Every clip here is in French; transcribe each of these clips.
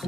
Le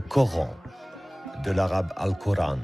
Coran, de l'arabe Al-Quran,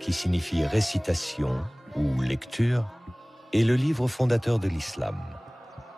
qui signifie récitation ou lecture, est le livre fondateur de l'islam,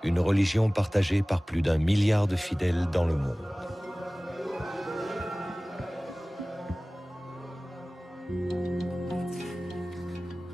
une religion partagée par plus d'un milliard de fidèles dans le monde.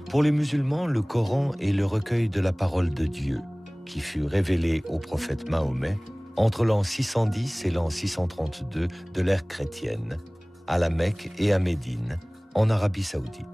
Pour les musulmans, le Coran est le recueil de la parole de Dieu, qui fut révélé au prophète Mahomet entre l'an 610 et l'an 632 de l'ère chrétienne, à la Mecque et à Médine, en Arabie saoudite.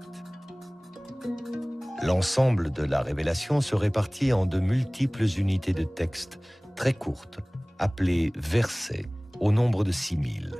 L'ensemble de la révélation se répartit en de multiples unités de texte très courtes, appelées versets, au nombre de 6000.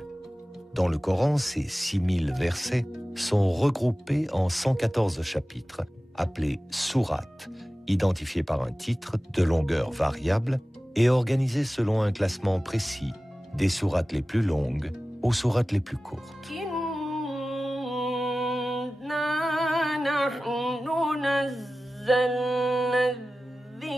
Dans le Coran, ces 6000 versets sont regroupés en 114 chapitres, appelés sourates, identifiés par un titre de longueur variable et organisés selon un classement précis, des sourates les plus longues aux sourates les plus courtes.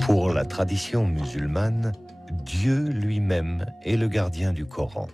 Pour la tradition musulmane, Dieu lui-même est le gardien du Coran.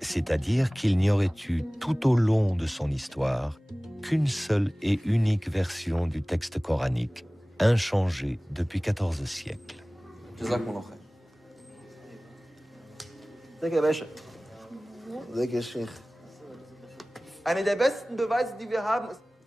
C'est-à-dire qu'il n'y aurait eu tout au long de son histoire qu'une seule et unique version du texte coranique, inchangée depuis 14 siècles.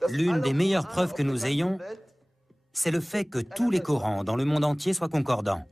L'une des meilleures preuves que nous ayons, c'est le fait que tous les Corans dans le monde entier soient concordants.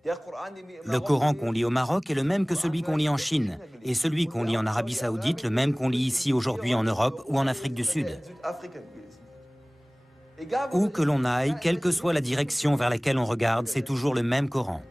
Le Coran qu'on lit au Maroc est le même que celui qu'on lit en Chine, et celui qu'on lit en Arabie saoudite le même qu'on lit ici aujourd'hui en Europe ou en Afrique du Sud. Où que l'on aille, quelle que soit la direction vers laquelle on regarde, c'est toujours le même Coran.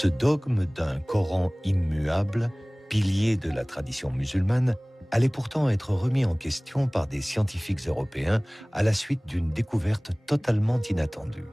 Ce dogme d'un Coran immuable, pilier de la tradition musulmane, allait pourtant être remis en question par des scientifiques européens à la suite d'une découverte totalement inattendue.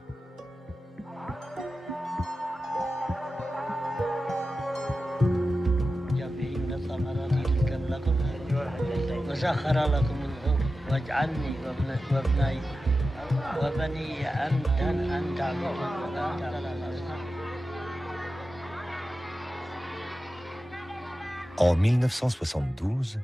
En 1972,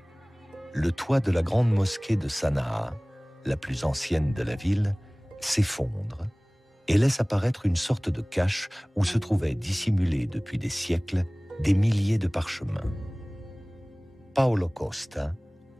le toit de la grande mosquée de Sanaa, la plus ancienne de la ville, s'effondre et laisse apparaître une sorte de cache où se trouvaient dissimulés depuis des siècles des milliers de parchemins. Paolo Costa,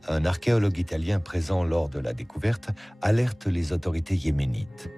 un archéologue italien présent lors de la découverte, alerte les autorités yéménites.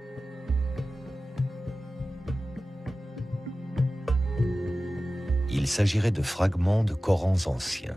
Il s'agirait de fragments de Corans anciens.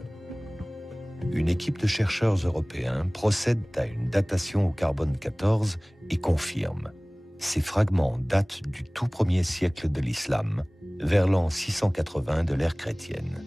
Une équipe de chercheurs européens procède à une datation au carbone 14 et confirme. Ces fragments datent du tout premier siècle de l'islam, vers l'an 680 de l'ère chrétienne.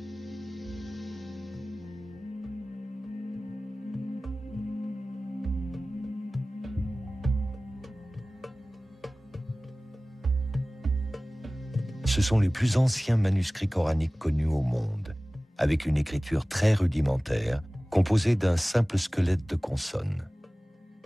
Sont les plus anciens manuscrits coraniques connus au monde, avec une écriture très rudimentaire, composée d'un simple squelette de consonnes.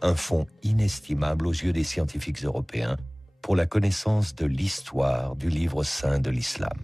Un fonds inestimable aux yeux des scientifiques européens pour la connaissance de l'histoire du livre saint de l'islam.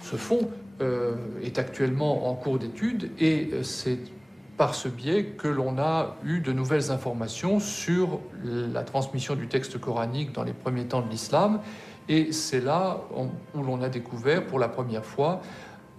Ce fonds euh, est actuellement en cours d'étude et euh, c'est par ce biais que l'on a eu de nouvelles informations sur la transmission du texte coranique dans les premiers temps de l'islam. Et c'est là où l'on a découvert pour la première fois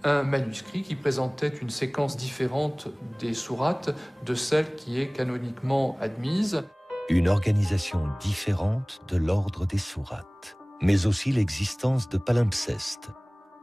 un manuscrit qui présentait une séquence différente des sourates de celle qui est canoniquement admise. Une organisation différente de l'ordre des sourates, mais aussi l'existence de palimpsestes,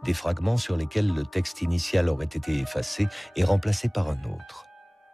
des fragments sur lesquels le texte initial aurait été effacé et remplacé par un autre.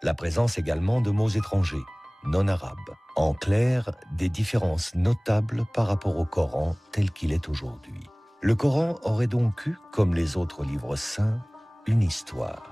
La présence également de mots étrangers, non arabes. En clair, des différences notables par rapport au Coran tel qu'il est aujourd'hui. Le Coran aurait donc eu, comme les autres livres saints, une histoire.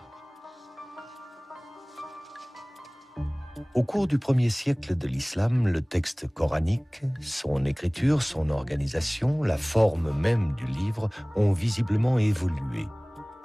Au cours du premier siècle de l'islam, le texte coranique, son écriture, son organisation, la forme même du livre ont visiblement évolué.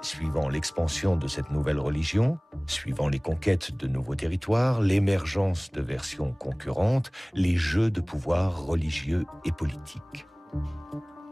Suivant l'expansion de cette nouvelle religion, suivant les conquêtes de nouveaux territoires, l'émergence de versions concurrentes, les jeux de pouvoir religieux et politiques.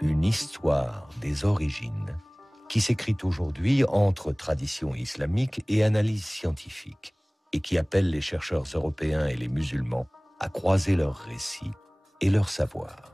Une histoire des origines qui s'écrit aujourd'hui entre tradition islamique et analyse scientifique et qui appelle les chercheurs européens et les musulmans à croiser leurs récits et leurs savoirs.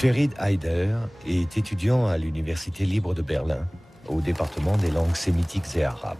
Ferid Haider est étudiant à l'Université libre de Berlin, au département des langues sémitiques et arabes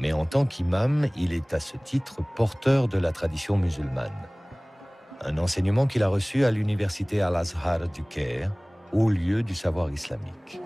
mais en tant qu'imam, il est à ce titre porteur de la tradition musulmane. Un enseignement qu'il a reçu à l'université Al-Azhar du Caire, au lieu du savoir islamique.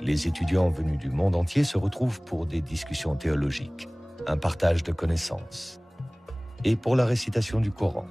Les étudiants venus du monde entier se retrouvent pour des discussions théologiques un partage de connaissances, et pour la récitation du Coran,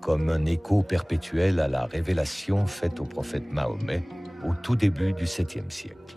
comme un écho perpétuel à la révélation faite au prophète Mahomet au tout début du 7e siècle.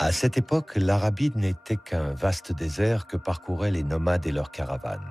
À cette époque, l'Arabie n'était qu'un vaste désert que parcouraient les nomades et leurs caravanes.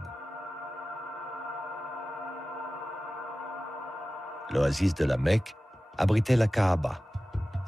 L'oasis de la Mecque abritait la Kaaba,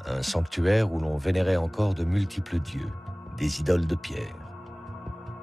un sanctuaire où l'on vénérait encore de multiples dieux, des idoles de pierre.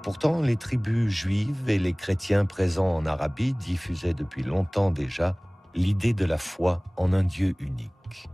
Pourtant, les tribus juives et les chrétiens présents en Arabie diffusaient depuis longtemps déjà l'idée de la foi en un Dieu unique.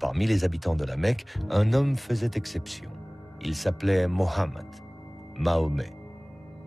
Parmi les habitants de la Mecque, un homme faisait exception. Il s'appelait Mohammed, Mahomet.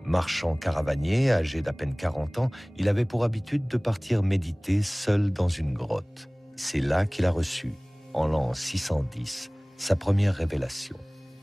Marchand caravanier, âgé d'à peine 40 ans, il avait pour habitude de partir méditer seul dans une grotte. C'est là qu'il a reçu en l'an 610, sa première révélation.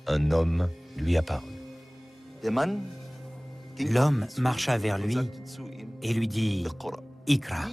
Un homme lui apparut. L'homme marcha vers lui et lui dit Ikra,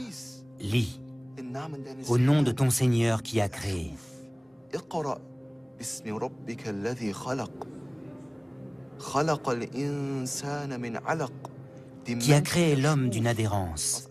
lis, au nom de ton Seigneur qui a créé. Qui a créé l'homme d'une adhérence.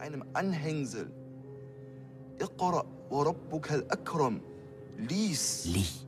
Lis.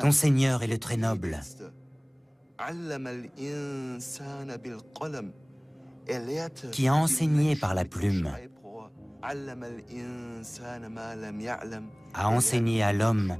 Ton Seigneur est le très noble. Qui a enseigné par la plume, a enseigné à l'homme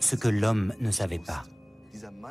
ce que l'homme ne savait pas.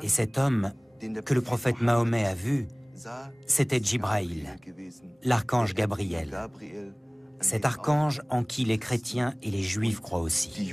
Et cet homme que le prophète Mahomet a vu, c'était Jibraïl, l'archange Gabriel, cet archange en qui les chrétiens et les juifs croient aussi.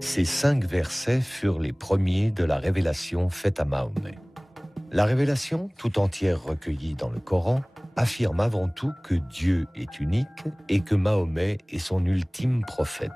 Ces cinq versets furent les premiers de la révélation faite à Mahomet. La révélation, tout entière recueillie dans le Coran, affirme avant tout que Dieu est unique et que Mahomet est son ultime prophète,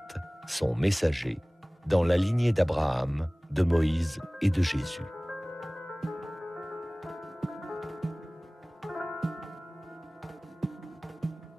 son messager, dans la lignée d'Abraham, de Moïse et de Jésus.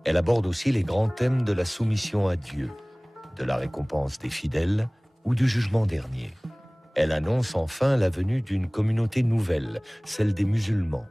Elle aborde aussi les grands thèmes de la soumission à Dieu, de la récompense des fidèles ou du jugement dernier. Elle annonce enfin la venue d'une communauté nouvelle, celle des musulmans,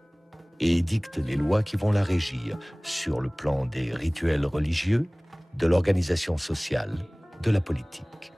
et édicte les lois qui vont la régir sur le plan des rituels religieux, de l'organisation sociale, de la politique.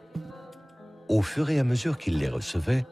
Au fur et à mesure qu'il les recevait,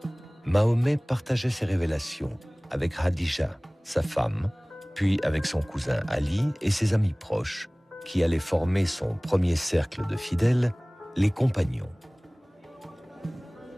Mahomet partageait ses révélations avec Hadija, sa femme, puis avec son cousin Ali et ses amis proches, qui allaient former son premier cercle de fidèles, les compagnons.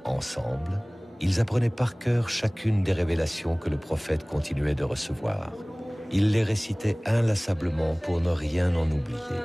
Ensemble, ils apprenaient par cœur chacune des révélations que le prophète continuait de recevoir. Ils les récitaient inlassablement pour ne rien en oublier.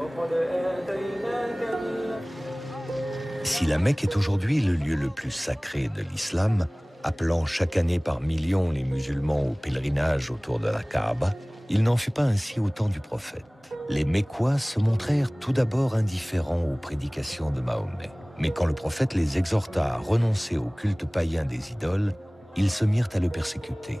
Si la Mecque est aujourd'hui le lieu le plus sacré de l'islam, appelant chaque année par millions les musulmans au pèlerinage autour de la Kaaba, il n'en fut pas ainsi au temps du prophète. Les Mécois se montrèrent tout d'abord indifférents aux prédications de Mahomet. Mais quand le prophète les exhorta à renoncer au culte païen des idoles, ils se mirent à le persécuter.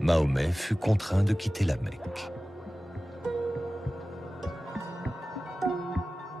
Mahomet fut contraint de quitter la Mecque.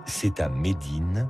C'est à Médine,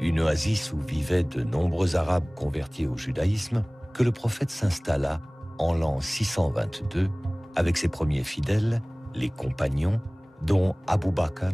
une oasis où vivaient de nombreux Arabes convertis au judaïsme, que le prophète s'installa en l'an 622 avec ses premiers fidèles, les compagnons, dont Abu Bakr,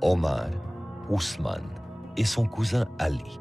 Omar, Ousmane et son cousin Ali.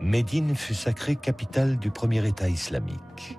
Médine fut sacrée capitale du premier État islamique.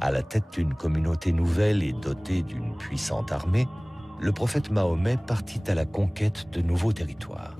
À la tête d'une communauté nouvelle et dotée d'une puissante armée, le prophète Mahomet partit à la conquête de nouveaux territoires.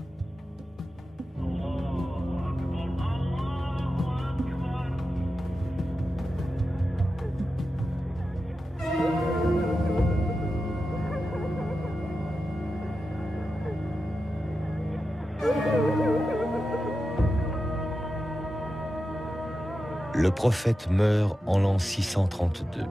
Le prophète meurt en l'an 632.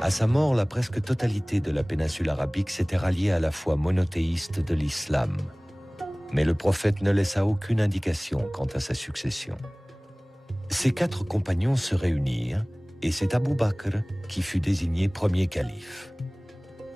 À sa mort, la presque totalité de la péninsule arabique s'était ralliée à la foi monothéiste de l'islam. Mais le prophète ne laissa aucune indication quant à sa succession. Ses quatre compagnons se réunirent et c'est Abu Bakr qui fut désigné premier calife.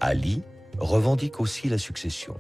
Ali revendique aussi la succession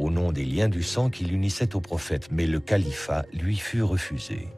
au nom des liens du sang qui l'unissaient au prophète, mais le califat lui fut refusé.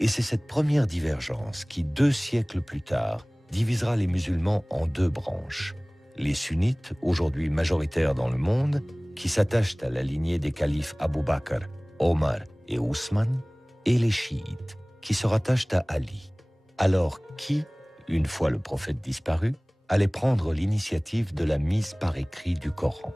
Et c'est cette première divergence qui, deux siècles plus tard, divisera les musulmans en deux branches. Les sunnites, aujourd'hui majoritaires dans le monde, qui s'attachent à la lignée des califes Abu Bakr, Omar et Ousmane, et les chiites, qui se rattachent à Ali. Alors qui, une fois le prophète disparu, allait prendre l'initiative de la mise par écrit du Coran?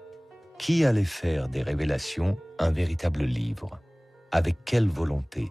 Qui allait faire des révélations un véritable livre? Avec quelle volonté?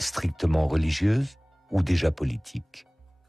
Strictement religieuse ou déjà politique?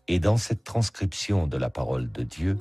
Et dans cette transcription de la parole de Dieu,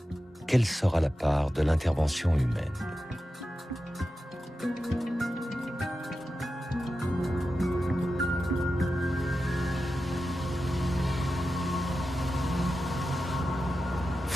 quelle sera la part de l'intervention humaine?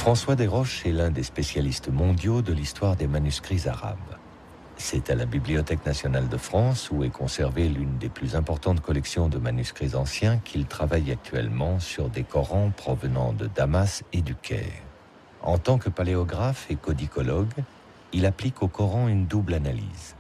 François Desroches est l'un des spécialistes mondiaux de l'histoire des manuscrits arabes. C'est à la Bibliothèque nationale de France, où est conservée l'une des plus importantes collections de manuscrits anciens, qu'il travaille actuellement sur des Corans provenant de Damas et du Caire. En tant que paléographe et codicologue, il applique au Coran une double analyse,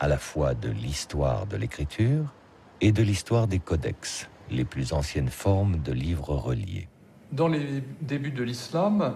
à la fois de l'histoire de l'écriture et de l'histoire des codex, les plus anciennes formes de livres reliés. Dans les débuts de l'islam,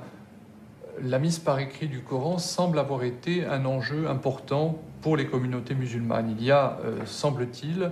la mise par écrit du Coran semble avoir été un enjeu important pour les communautés musulmanes. Il y a, euh, semble-t-il,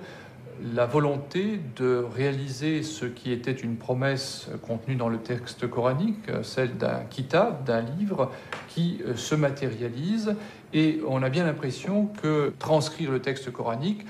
la volonté de réaliser ce qui était une promesse contenue dans le texte coranique, celle d'un kitab, d'un livre qui euh, se matérialise. Et on a bien l'impression que transcrire le texte coranique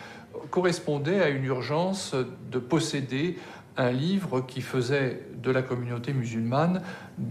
correspondait à une urgence de posséder un livre qui faisait de la communauté musulmane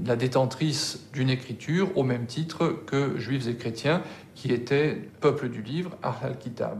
la détentrice d'une écriture au même titre que juifs et chrétiens qui étaient peuple du livre, Ahl-al-Kitab.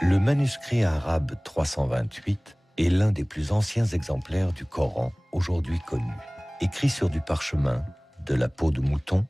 Le manuscrit arabe 328 est l'un des plus anciens exemplaires du Coran aujourd'hui connu. Écrit sur du parchemin, de la peau de mouton,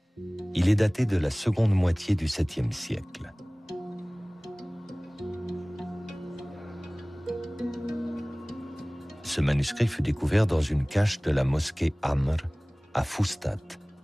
il est daté de la seconde moitié du 7e siècle. Ce manuscrit fut découvert dans une cache de la mosquée Amr à Foustat,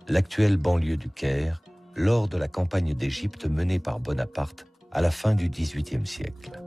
l'actuelle banlieue du Caire, lors de la campagne d'Égypte menée par Bonaparte à la fin du XVIIIe siècle.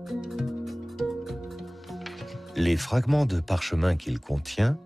Les fragments de parchemin qu'il contient,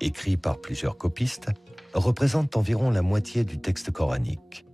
écrits par plusieurs copistes, représentent environ la moitié du texte coranique.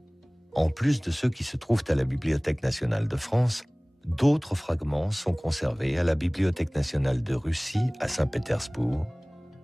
En plus de ceux qui se trouvent à la Bibliothèque nationale de France, D'autres fragments sont conservés à la Bibliothèque nationale de Russie à Saint-Pétersbourg,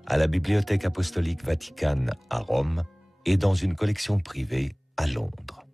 à la Bibliothèque apostolique Vaticane à Rome et dans une collection privée à Londres.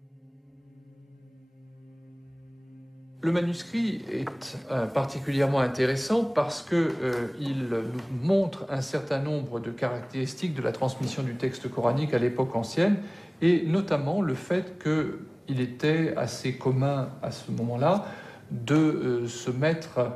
Le manuscrit est euh, particulièrement intéressant parce qu'il euh, nous montre un certain nombre de caractéristiques de la transmission du texte coranique à l'époque ancienne, et notamment le fait qu'il était assez commun à ce moment-là de euh, se mettre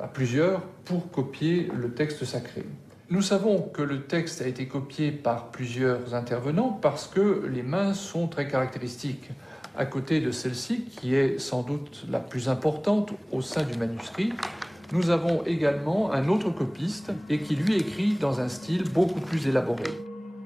à plusieurs pour copier le texte sacré. Nous savons que le texte a été copié par plusieurs intervenants parce que les mains sont très caractéristiques à côté de celle-ci, qui est sans doute la plus importante au sein du manuscrit, nous avons également un autre copiste et qui lui écrit dans un style beaucoup plus élaboré.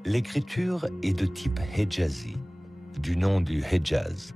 L'écriture est de type Hejazi, du nom du Hejaz,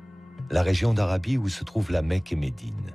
la région d'Arabie où se trouve la Mecque et Médine.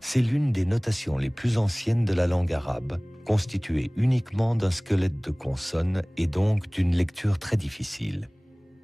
C'est l'une des notations les plus anciennes de la langue arabe, constituée uniquement d'un squelette de consonnes et donc d'une lecture très difficile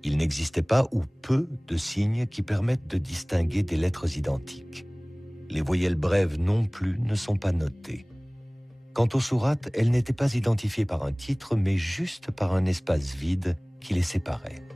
il n'existait pas ou peu de signes qui permettent de distinguer des lettres identiques. Les voyelles brèves non plus ne sont pas notées. Quant aux sourates, elles n'étaient pas identifiées par un titre, mais juste par un espace vide qui les séparait.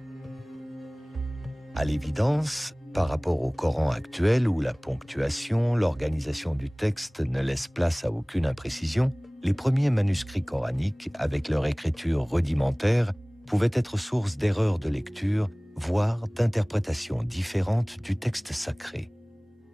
À l'évidence, par rapport au Coran actuel où la ponctuation, l'organisation du texte ne laisse place à aucune imprécision, les premiers manuscrits coraniques, avec leur écriture rudimentaire, pouvait être source d'erreurs de lecture, voire d'interprétations différentes du texte sacré.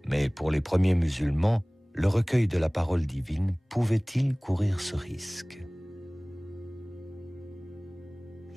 Mais pour les premiers musulmans, le recueil de la parole divine pouvait-il courir ce risque?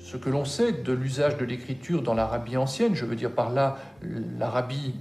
Ce que l'on sait de l'usage de l'écriture dans l'Arabie ancienne, je veux dire par là l'Arabie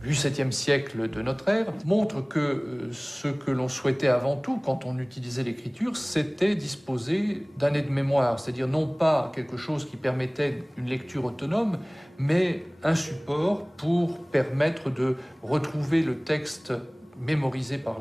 du 7e siècle de notre ère, montre que euh, ce que l'on souhaitait avant tout quand on utilisait l'écriture, c'était disposer d'un aide-mémoire, c'est-à-dire non pas quelque chose qui permettait une lecture autonome, mais un support pour permettre de retrouver le texte mémorisé par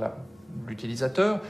l'utilisateur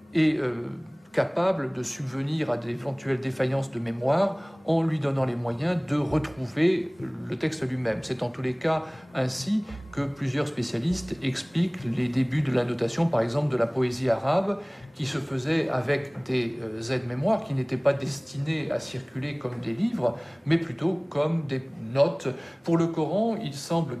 et euh, capable de subvenir à d'éventuelles défaillances de mémoire en lui donnant les moyens de retrouver le texte lui-même. C'est en tous les cas ainsi que plusieurs spécialistes expliquent les débuts de la notation, par exemple de la poésie arabe, qui se faisait avec des euh, aides-mémoires qui n'étaient pas destinées à circuler comme des livres, mais plutôt comme des notes. Pour le Coran, il semble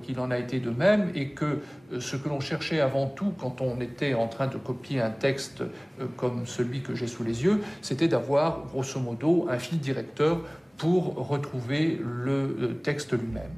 qu'il en a été de même et que euh, ce que l'on cherchait avant tout quand on était en train de copier un texte euh, comme celui que j'ai sous les yeux, c'était d'avoir grosso modo un fil directeur pour retrouver le texte lui-même.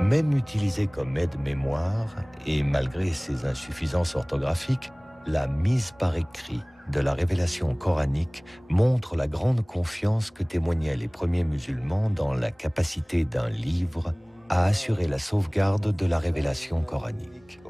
Même utilisé comme aide-mémoire, et malgré ses insuffisances orthographiques, la mise par écrit de la révélation coranique montre la grande confiance que témoignaient les premiers musulmans dans la capacité d'un livre à assurer la sauvegarde de la révélation coranique.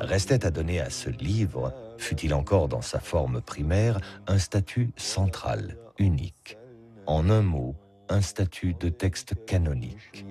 Restait à donner à ce livre, fut-il encore dans sa forme primaire, un statut central, unique. En un mot, un statut de texte canonique.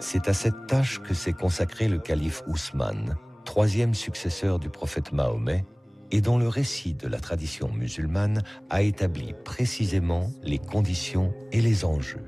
C'est à cette tâche que s'est consacré le calife Ousmane, troisième successeur du prophète Mahomet, et dont le récit de la tradition musulmane a établi précisément les conditions et les enjeux.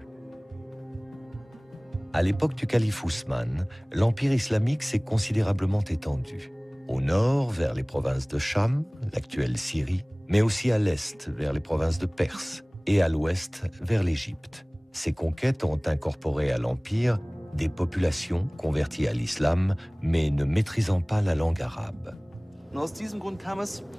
À l'époque du calife Ousmane, l'empire islamique s'est considérablement étendu. Au nord, vers les provinces de Cham, l'actuelle Syrie, mais aussi à l'est vers les provinces de Perse et à l'ouest vers l'Égypte. Ces conquêtes ont incorporé à l'Empire des populations converties à l'islam, mais ne maîtrisant pas la langue arabe.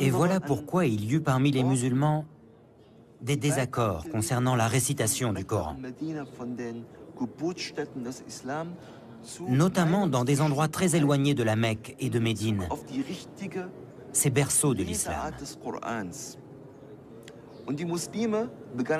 Et voilà pourquoi il y eut parmi les musulmans des désaccords concernant la récitation du Coran, notamment dans des endroits très éloignés de la Mecque et de Médine ces berceaux de l'islam.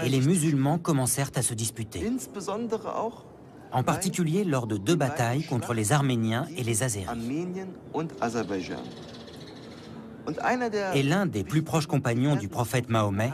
Et les musulmans commencèrent à se disputer, en particulier lors de deux batailles contre les Arméniens et les Azéris. Et l'un des plus proches compagnons du prophète Mahomet,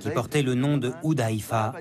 qui portait le nom de Houdaïfa,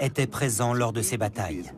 était présent lors de ces batailles.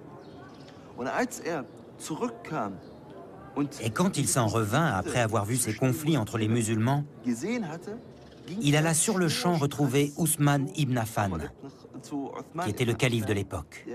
Et quand il s'en revint après avoir vu ces conflits entre les musulmans, il alla sur le champ retrouver Ousmane ibn Affan, qui était le calife de l'époque.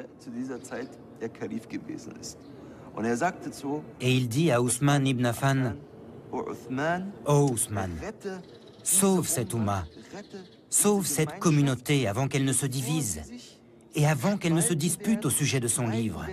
Et il dit à Ousmane ibn Affan, Ô Ousmane, Sauve cette Oumma, sauve cette communauté avant qu'elle ne se divise et avant qu'elle ne se dispute au sujet de son livre,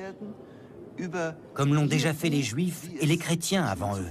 comme l'ont déjà fait les Juifs et les chrétiens avant eux.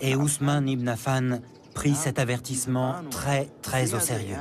Et Ousmane ibn Affan prit cet avertissement très, très au sérieux.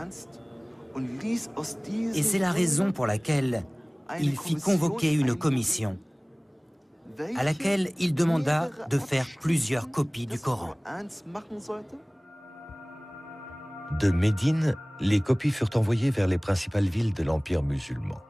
Et c'est la raison pour laquelle il fit convoquer une commission à laquelle il demanda de faire plusieurs copies du Coran. De Médine, les copies furent envoyées vers les principales villes de l'Empire musulman,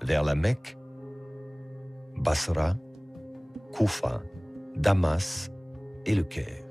vers la Mecque, Basra, Koufa, Damas et le Caire.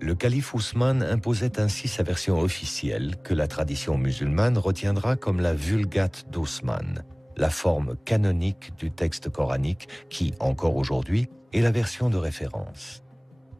Le calife Ousmane imposait ainsi sa version officielle que la tradition musulmane retiendra comme la Vulgate d'Ousmane, la forme canonique du texte coranique qui, encore aujourd'hui, est la version de référence.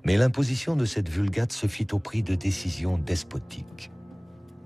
Mais l'imposition de cette Vulgate se fit au prix de décisions despotiques.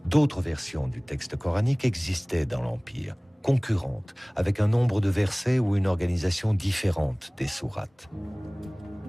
D'autres versions du texte coranique existaient dans l'Empire, concurrentes, avec un nombre de versets ou une organisation différente des sourates.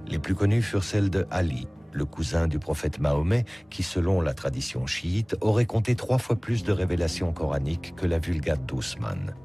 Les plus connues furent celles de Ali, le cousin du prophète Mahomet, qui, selon la tradition chiite, aurait compté trois fois plus de révélations coraniques que la Vulgate d'Ousmane,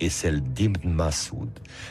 et celle d'Ibn Masoud,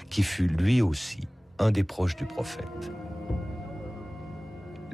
qui fut lui aussi un des proches du prophète.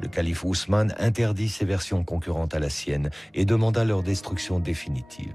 Le calife Ousmane interdit ces versions concurrentes à la sienne et demanda leur destruction définitive.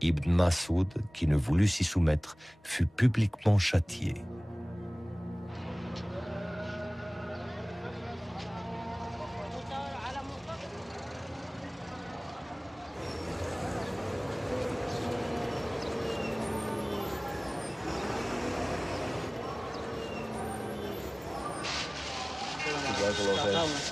Ibn Masoud, qui ne voulut s'y soumettre, fut publiquement châtié.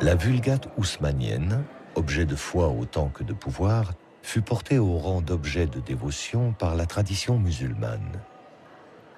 La Vulgate ousmanienne, objet de foi autant que de pouvoir, fut portée au rang d'objet de dévotion par la tradition musulmane.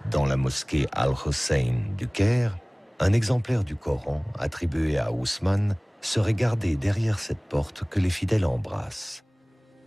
Dans la mosquée Al-Hussein du Caire, un exemplaire du Coran attribué à Ousmane serait gardé derrière cette porte que les fidèles embrassent.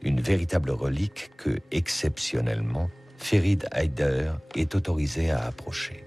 Une véritable relique que, exceptionnellement, Ferid Haider est autorisé à approcher.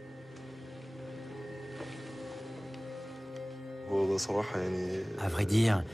À vrai dire,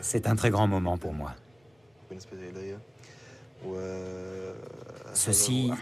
c'est un très grand moment pour moi. Ceci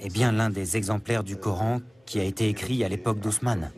est bien l'un des exemplaires du Coran qui a été écrit à l'époque d'Ousmane.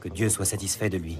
Que Dieu soit satisfait de lui.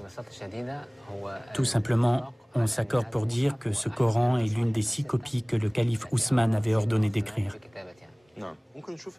Tout simplement, on s'accorde pour dire que ce Coran est l'une des six copies que le calife Ousmane avait ordonné d'écrire.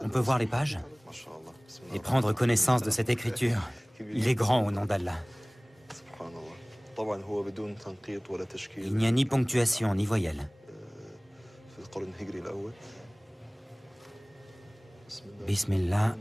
On peut voir les pages et prendre connaissance de cette écriture. Il est grand au nom d'Allah. Il n'y a ni ponctuation ni voyelle. Bismillah.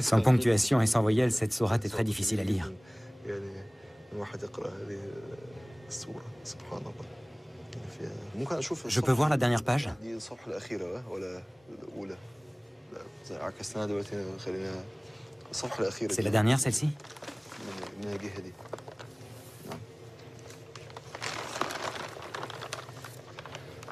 Sans ponctuation et sans voyelle, cette sourate est très difficile à lire. Je peux voir la dernière page C'est la dernière, celle-ci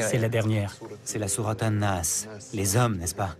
C'est la dernière. C'est la sourate An-Nas. Les hommes, n'est-ce pas?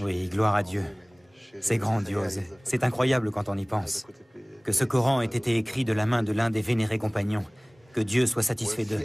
Oui, gloire à Dieu. C'est grandiose. C'est incroyable quand on y pense. Que ce Coran ait été écrit de la main de l'un des vénérés compagnons. Que Dieu soit satisfait d'eux.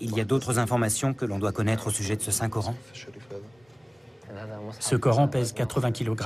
Il y a d'autres informations que l'on doit connaître au sujet de ce Saint Coran? Ce Coran pèse 80 kg.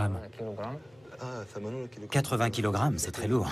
80 kg, c'est très lourd.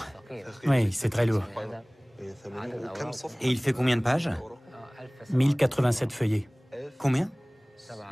Oui, c'est très lourd. Et il fait combien de pages? 1087 feuillets. Combien?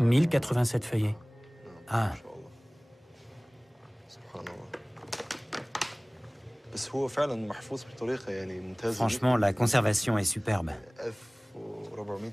1087 feuillets. Ah. Franchement, la conservation est superbe.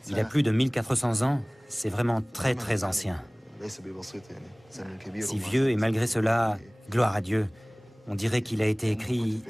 Il a plus de 1400 ans, c'est vraiment très très ancien. Si vieux et malgré cela, gloire à Dieu, on dirait qu'il a été écrit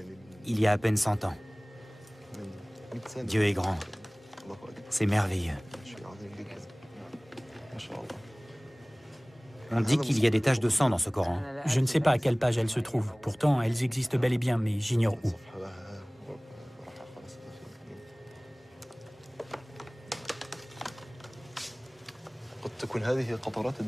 il y a à peine 100 ans. Dieu est grand. C'est merveilleux. On dit qu'il y a des taches de sang dans ce Coran. Je ne sais pas à quelle page elles se trouvent. Pourtant, elles existent bel et bien, mais j'ignore où.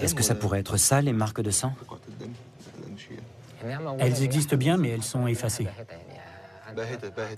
Est-ce que ça pourrait être ça, les marques de sang? Elles existent bien, mais elles sont effacées.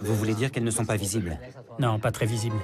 Vous voulez dire qu'elles ne sont pas visibles? Non, pas très visibles.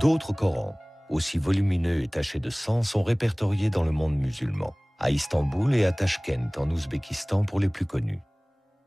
D'autres Corans, aussi volumineux et tachés de sang, sont répertoriés dans le monde musulman, à Istanbul et à Tashkent, en Ouzbékistan pour les plus connus.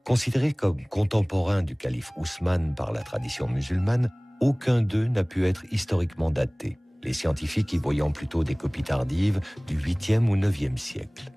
Considérés comme contemporains du calife Ousmane par la tradition musulmane, aucun d'eux n'a pu être historiquement daté, les scientifiques y voyant plutôt des copies tardives du 8e ou 9e siècle.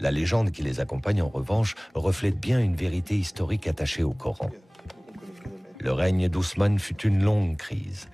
La légende qui les accompagne, en revanche, reflète bien une vérité historique attachée au Coran. Le règne d'Ousmane fut une longue crise.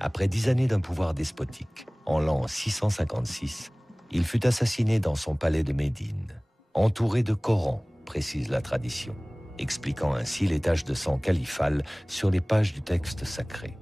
Après dix années d'un pouvoir despotique, en l'an 656, il fut assassiné dans son palais de Médine, entouré de Corans, précise la tradition, expliquant ainsi les taches de sang califales sur les pages du texte sacré.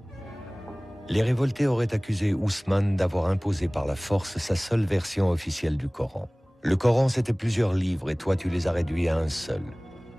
Les révoltés auraient accusé Ousmane d'avoir imposé par la force sa seule version officielle du Coran. Le Coran, c'était plusieurs livres et toi, tu les as réduits à un seul.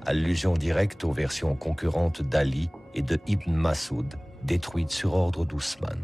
Allusion directe aux versions concurrentes d'Ali et de Ibn Masoud, détruites sur ordre d'Ousmane.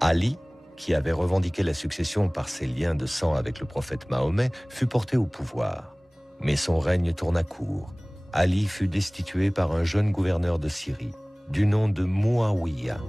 Ali, qui avait revendiqué la succession par ses liens de sang avec le prophète Mahomet, fut porté au pouvoir. Mais son règne tourna court. Ali fut destitué par un jeune gouverneur de Syrie, du nom de Muawiyah,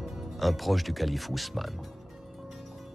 un proche du calife Ousmane.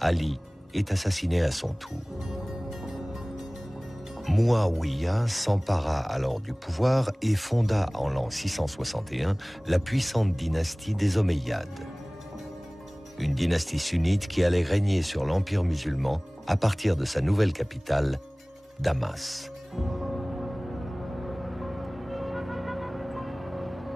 Ali est assassiné à son tour. Muawiyah s'empara alors du pouvoir et fonda en l'an 661 la puissante dynastie des Omeyyades. Une dynastie sunnite qui allait régner sur l'empire musulman à partir de sa nouvelle capitale, Damas.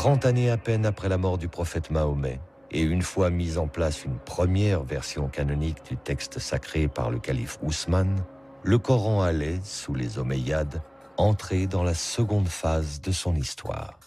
Trente années à peine après la mort du prophète Mahomet, et une fois mise en place une première version canonique du texte sacré par le calife Ousmane, le Coran allait, sous les Omeyyades, entrer dans la seconde phase de son histoire.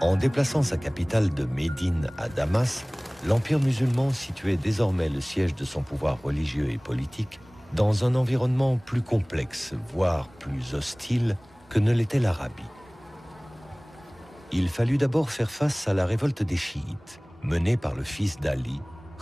En déplaçant sa capitale de Médine à Damas, l'Empire musulman situait désormais le siège de son pouvoir religieux et politique dans un environnement plus complexe, voire plus hostile que ne l'était l'Arabie. Il fallut d'abord faire face à la révolte des chiites, menée par le fils d'Ali,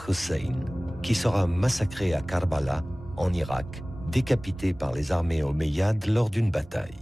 Hussein, qui sera massacré à Karbala, en Irak, décapité par les armées omeyyades lors d'une bataille.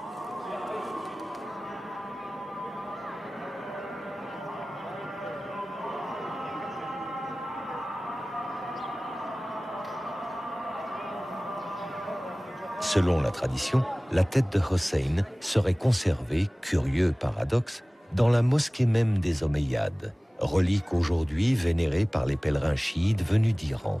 Selon la tradition, la tête de Hossein serait conservée, curieux paradoxe, dans la mosquée même des Omeyyades, relique aujourd'hui vénérée par les pèlerins chiites venus d'Iran.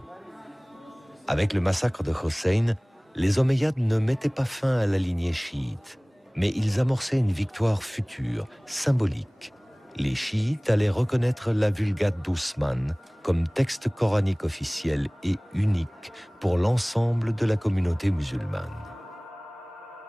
Avec le massacre de Hossein, les Omeyyades ne mettaient pas fin à la lignée chiite, mais ils amorçaient une victoire future, symbolique. Les chiites allaient reconnaître la Vulgate d'Ousmane comme texte coranique officiel et unique pour l'ensemble de la communauté musulmane.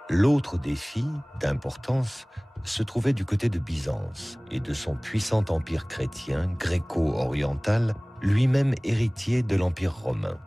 L'autre défi, d'importance, se trouvait du côté de Byzance et de son puissant empire chrétien gréco-oriental, lui-même héritier de l'empire romain.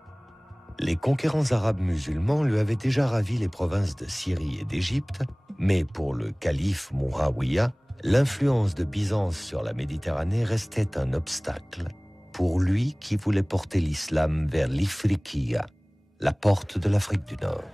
Les conquérants arabes musulmans lui avaient déjà ravi les provinces de Syrie et d'Égypte, mais pour le calife Muawiyah, l'influence de Byzance sur la Méditerranée restait un obstacle pour lui qui voulait porter l'islam vers l'Ifriqiya, la porte de l'Afrique du Nord.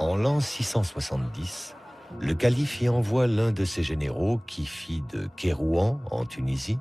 En l'an 670, le calife y envoie l'un de ses généraux qui fit de Kérouan, en Tunisie,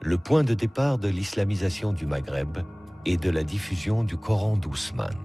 le point de départ de l'islamisation du Maghreb et de la diffusion du Coran d'Ousmane.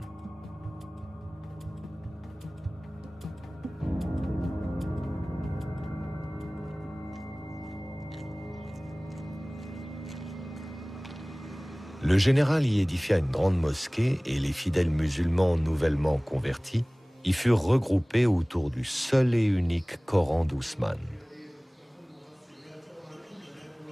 Le général y édifia une grande mosquée et les fidèles musulmans nouvellement convertis y furent regroupés autour du seul et unique Coran d'Ousmane.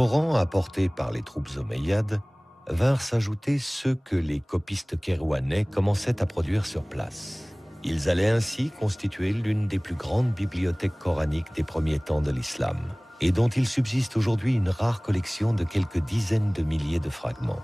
Coran apporté par les troupes omeyyades vinrent s'ajouter ceux que les copistes kérouanais commençaient à produire sur place. Ils allaient ainsi constituer l'une des plus grandes bibliothèques coraniques des premiers temps de l'islam, et dont il subsiste aujourd'hui une rare collection de quelques dizaines de milliers de fragments.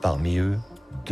Parmi eux,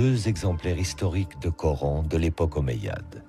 deux exemplaires historiques de Coran de l'époque omeyyade.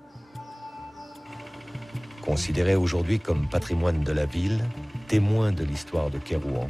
Considéré aujourd'hui comme patrimoine de la ville, témoin de l'histoire de Kérouan,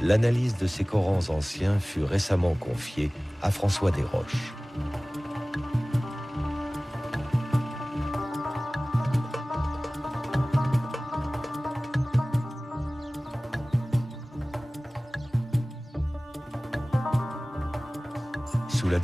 l'analyse de ces Corans anciens fut récemment confiée à François Desroches.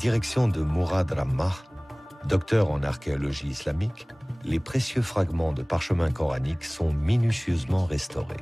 Direction de Mourad Rammah, docteur en archéologie islamique, les précieux fragments de parchemins coraniques sont minutieusement restaurés.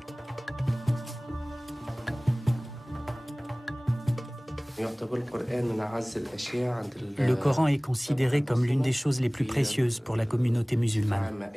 Le Coran est considéré comme l'une des choses les plus précieuses pour la communauté musulmane.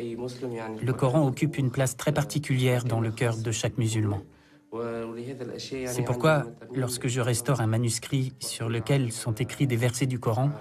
Le Coran occupe une place très particulière dans le cœur de chaque musulman. C'est pourquoi, lorsque je restaure un manuscrit sur lequel sont écrits des versets du Coran,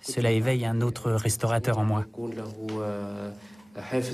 cela éveille un autre restaurateur en moi.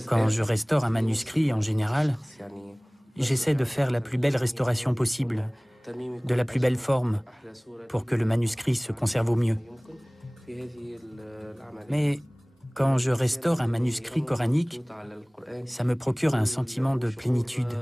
Quand je restaure un manuscrit, en général, j'essaie de faire la plus belle restauration possible, de la plus belle forme, pour que le manuscrit se conserve au mieux. Mais quand je restaure un manuscrit coranique, ça me procure un sentiment de plénitude,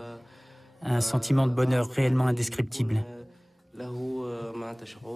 un sentiment de bonheur réellement indescriptible.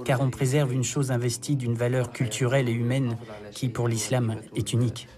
Car on préserve une chose investie d'une valeur culturelle et humaine qui, pour l'islam, est unique.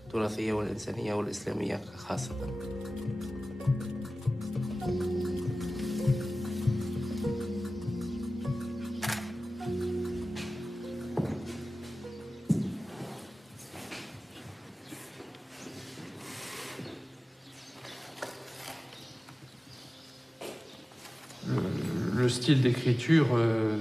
Style d'écriture euh,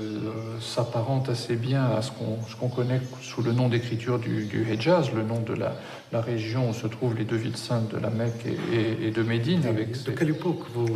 s'apparente assez bien à ce qu'on connaît sous le nom d'écriture du, du, Hejaz, le nom de la, la, région où se trouvent les deux villes saintes de la Mecque et, et, et de Médine. Avec de quelle époque vous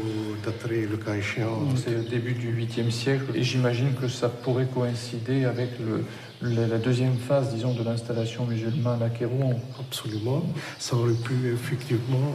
daterez le cas échéant C'est au début du 8e siècle et j'imagine que ça pourrait coïncider avec le, la deuxième phase, disons, de l'installation musulmane à Kérouan. Absolument. Ça aurait pu effectivement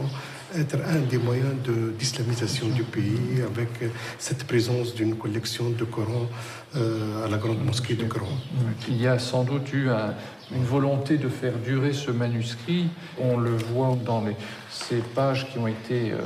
être un des moyens d'islamisation du pays avec cette présence d'une collection de Coran euh, à la grande mosquée de Coran. Il y a sans doute eu un, une volonté de faire durer ce manuscrit. On le voit dans les, ces pages qui ont été euh,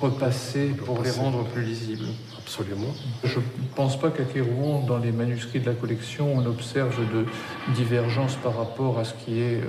repassées pour les rendre plus lisibles. Absolument. Je ne pense pas qu'à Kérouan, dans les manuscrits de la collection, on observe de divergence par rapport à ce qui est euh,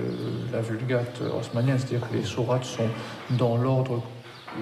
la vulgate haussmannienne, c'est-à-dire que les sourates sont dans l'ordre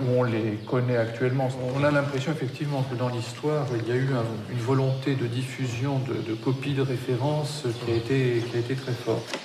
où on les connaît actuellement. On a l'impression effectivement que dans l'histoire, il y a eu un, une volonté de diffusion de, de copies de références qui a été, qui a été très forte.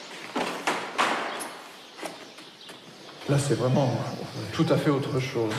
Là, c'est vraiment tout à fait autre chose.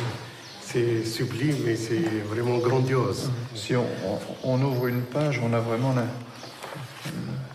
C'est sublime et c'est vraiment grandiose. Si on, ouvre une page, on a vraiment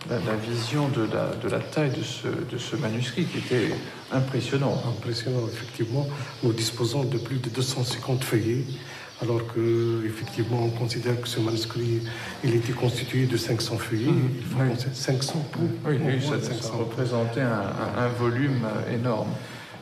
la, vision de la, de la taille de ce, de ce, manuscrit qui était impressionnant. Impressionnant, effectivement. Nous disposons de plus de 250 feuillets, alors que effectivement on considère que ce manuscrit il était constitué de 500 feuillets. Mmh. Il faut 500 Oui, ça, représentait un, un, volume énorme.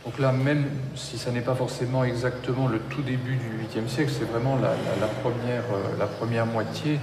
Donc là, même si ça n'est pas forcément exactement le tout début du 8e siècle, c'est vraiment la, la, première, euh, la première moitié.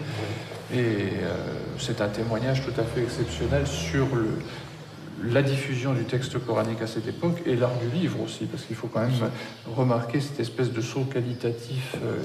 Et euh, c'est un témoignage tout à fait exceptionnel sur le, la diffusion du texte coranique à cette époque et l'art du livre aussi, parce qu'il faut quand même remarquer cette espèce de saut qualitatif euh,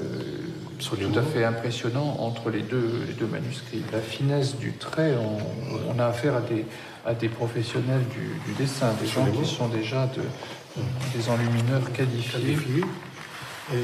tout à fait impressionnant entre les deux, les deux manuscrits. La finesse du trait, on, a affaire à des, à des professionnels du, dessin, des gens qui sont déjà de, des enlumineurs qualifiés. Et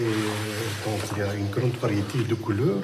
donc il y a une grande variété de couleurs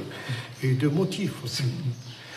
et de motifs aussi.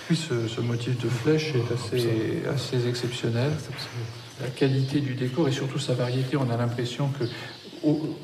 Oui, ce, motif de flèche est assez, assez exceptionnel. La qualité du décor et surtout sa variété, on a l'impression que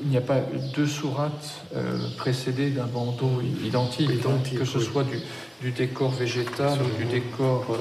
il n'y a pas deux sourates euh, précédées d'un bandeau identique, que ce soit du, du, décor végétal ou du décor euh,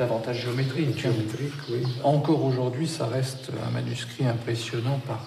davantage géométrique. Géométrique, oui. Encore aujourd'hui, ça reste un manuscrit impressionnant par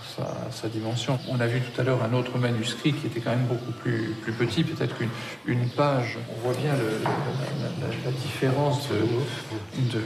sa, dimension. On a vu tout à l'heure un autre manuscrit qui était quand même beaucoup plus, plus petit, peut-être une, une page. On voit bien le, la, différence de,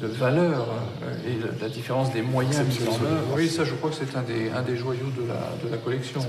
de, valeur euh, et la, différence des moyens mis en œuvre. Oui, ça, je crois que c'est un des, un des joyaux de la, de la collection.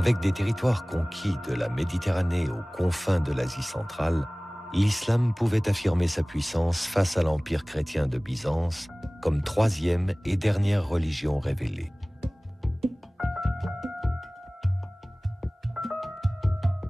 Avec des territoires conquis de la Méditerranée aux confins de l'Asie centrale, l'islam pouvait affirmer sa puissance face à l'empire chrétien de Byzance comme troisième et dernière religion révélée.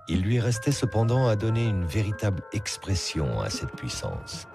Il lui restait cependant à donner une véritable expression à cette puissance,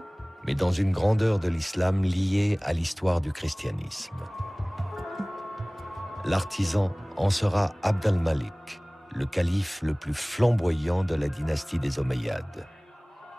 mais dans une grandeur de l'islam liée à l'histoire du christianisme. L'artisan en sera Abd al-Malik, le calife le plus flamboyant de la dynastie des Omeyyades.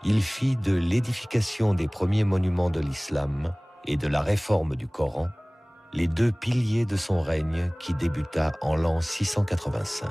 Il fit de l'édification des premiers monuments de l'islam et de la réforme du Coran les deux piliers de son règne qui débuta en l'an 685.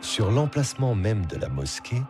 Sur l'emplacement même de la mosquée,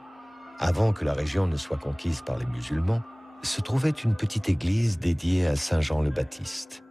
avant que la région ne soit conquise par les musulmans, se trouvait une petite église dédiée à Saint Jean le Baptiste,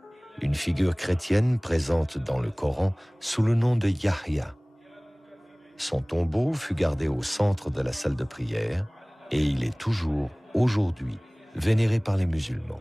une figure chrétienne présente dans le Coran sous le nom de Yahya. Son tombeau fut gardé au centre de la salle de prière et il est toujours, aujourd'hui, vénéré par les musulmans.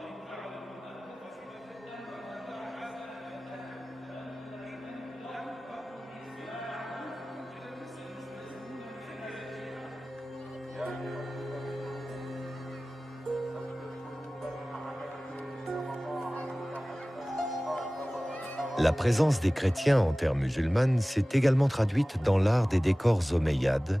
La présence des chrétiens en terre musulmane s'est également traduite dans l'art des décors omeyyades,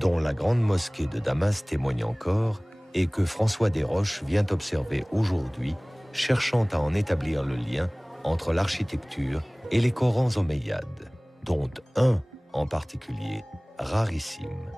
dont la grande mosquée de Damas témoigne encore et que François Desroches vient observer aujourd'hui, cherchant à en établir le lien entre l'architecture et les Corans omeyyades, dont un en particulier, rarissime,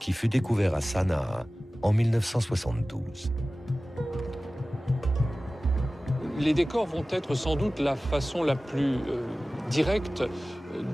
qui fut découvert à Sanaa en 1972 les décors vont être sans doute la façon la plus euh, directe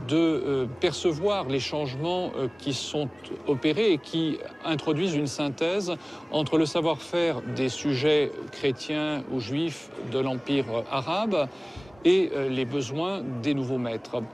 de euh, percevoir les changements euh, qui sont opérés et qui introduisent une synthèse entre le savoir-faire des sujets chrétiens ou juifs de l'Empire arabe et les besoins des nouveaux maîtres.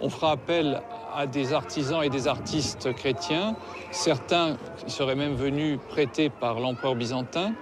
On fera appel à des artisans et des artistes chrétiens, certains qui seraient même venus prêtés par l'empereur byzantin.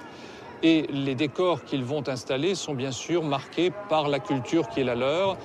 Et les décors qu'ils vont installer sont bien sûr marqués par la culture qui est la leur,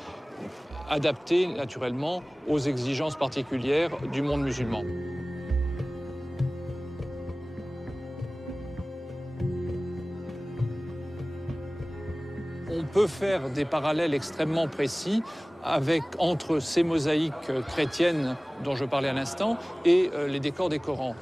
adaptés naturellement aux exigences particulières du monde musulman. On peut faire des parallèles extrêmement précis entre ces mosaïques chrétiennes dont je parlais à l'instant et euh, les décors des Corans.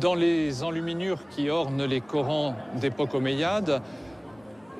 Dans les enluminures qui ornent les Corans d'époque omeyyade,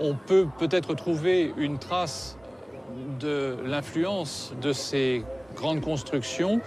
on peut peut-être trouver une trace de l'influence de ces grandes constructions.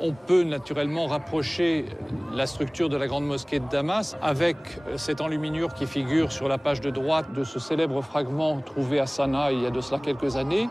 On peut naturellement rapprocher la structure de la grande mosquée de Damas avec cette enluminure qui figure sur la page de droite de ce célèbre fragment trouvé à Sanaa il y a de cela quelques années.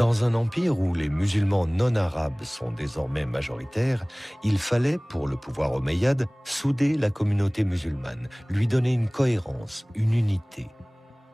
Dans un empire où les musulmans non arabes sont désormais majoritaires, il fallait, pour le pouvoir omeyyade, souder la communauté musulmane, lui donner une cohérence, une unité.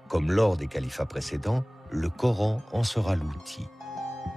Comme lors des califats précédents, le Coran en sera l'outil,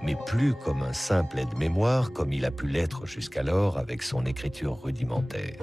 mais plus comme un simple aide-mémoire comme il a pu l'être jusqu'alors avec son écriture rudimentaire.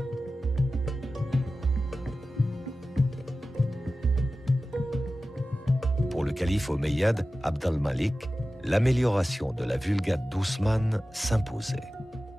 Pour le calife omeyyade Abd al-Malik, l'amélioration de la Vulgate d'Ousmane s'imposait.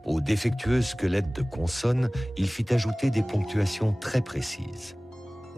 Au défectueux squelette de consonnes, il fit ajouter des ponctuations très précises.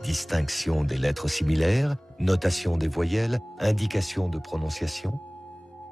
Distinction des lettres similaires, notation des voyelles, indication de prononciation.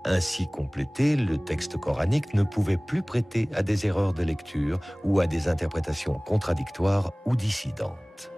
Ainsi complété, le texte coranique ne pouvait plus prêter à des erreurs de lecture ou à des interprétations contradictoires ou dissidentes.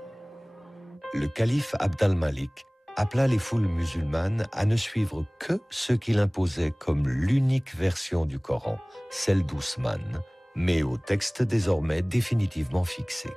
Le calife Abd al-Malik appela les foules musulmanes à ne suivre que ce qu'il imposait comme l'unique version du Coran, celle d'Ousmane, mais au texte désormais définitivement fixé.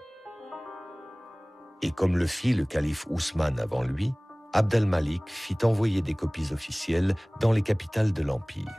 Et comme le fit le calife Ousmane avant lui, Abd al-Malik fit envoyer des copies officielles dans les capitales de l'Empire.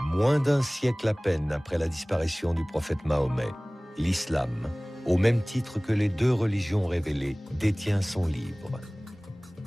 Moins d'un siècle à peine après la disparition du prophète Mahomet, l'islam, au même titre que les deux religions révélées, détient son livre.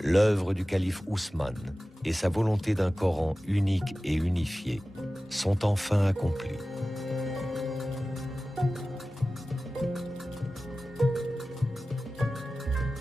L'œuvre du calife Ousmane et sa volonté d'un Coran unique et unifié sont enfin accomplies.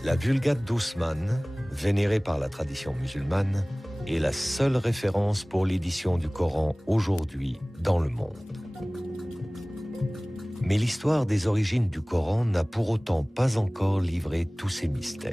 La Vulgate d'Ousmane, vénérée par la tradition musulmane, est la seule référence pour l'édition du Coran aujourd'hui dans le monde. Mais l'histoire des origines du Coran n'a pour autant pas encore livré tous ses mystères.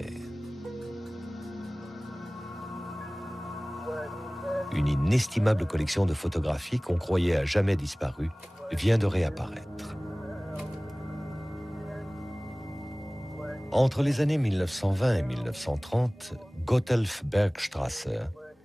Une inestimable collection de photographies qu'on croyait à jamais disparues vient de réapparaître. Entre les années 1920 et 1930, Gotthelf Bergstrasser,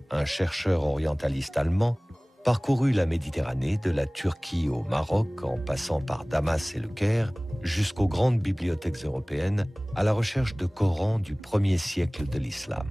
un chercheur orientaliste allemand, parcourut la Méditerranée de la Turquie au Maroc en passant par Damas et le Caire jusqu'aux grandes bibliothèques européennes à la recherche de Corans du premier siècle de l'islam.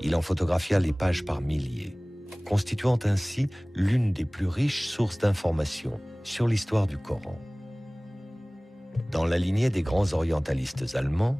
Il en photographia les pages par milliers, constituant ainsi l'une des plus riches sources d'informations sur l'histoire du Coran. Dans la lignée des grands orientalistes allemands,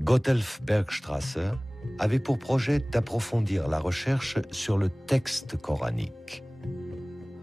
Gotthelf Bergstrasser avait pour projet d'approfondir la recherche sur le texte coranique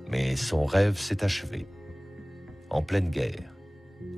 mais son rêve s'est achevé, en pleine guerre,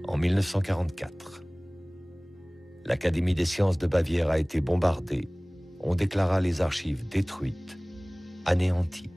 en 1944. L'Académie des sciences de Bavière a été bombardée. On déclara les archives détruites, anéanties.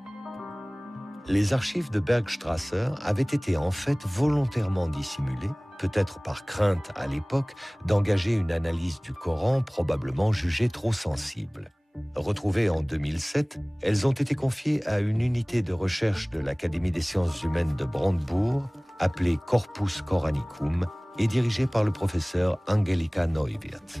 Les archives de Bergstrasser avaient été en fait volontairement dissimulées, peut-être par crainte à l'époque d'engager une analyse du Coran probablement jugée trop sensible. Retrouvées en 2007, elles ont été confiées à une unité de recherche de l'Académie des sciences humaines de Brandebourg, appelée Corpus Coranicum, et dirigée par le professeur Angelika Neuwirth.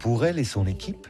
Pour elle et son équipe,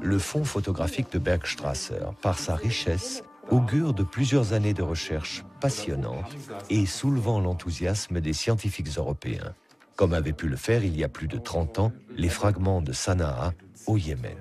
le fonds photographique de Bergstrasser, par sa richesse, augure de plusieurs années de recherche passionnantes et soulevant l'enthousiasme des scientifiques européens. Comme avait pu le faire il y a plus de 30 ans les fragments de Sanaa au Yémen.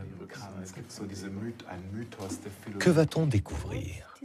Que va-t-on découvrir?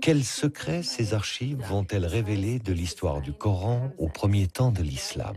Quels secrets ces archives vont-elles révéler de l'histoire du Coran au premier temps de l'islam?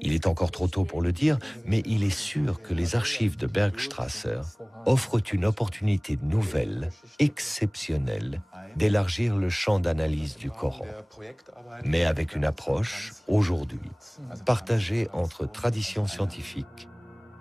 Il est encore trop tôt pour le dire, mais il est sûr que les archives de Bergstrasser offrent une opportunité nouvelle, exceptionnelle, d'élargir le champ d'analyse du Coran, mais avec une approche, aujourd'hui, partagée entre tradition scientifique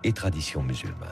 et tradition musulmane.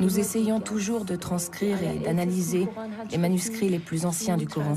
Nous essayons toujours de transcrire et d'analyser les manuscrits les plus anciens du Coran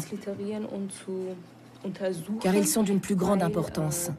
car ils sont d'une plus grande importance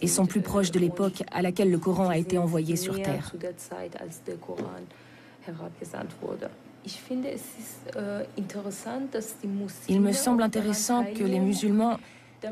et sont plus proches de l'époque à laquelle le Coran a été envoyé sur Terre. Il me semble intéressant que les musulmans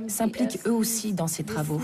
s'impliquent eux aussi dans ces travaux.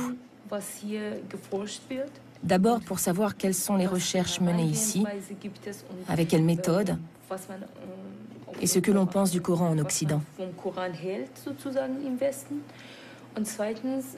D'abord pour savoir quelles sont les recherches menées ici, avec quelle méthode, et ce que l'on pense du Coran en Occident.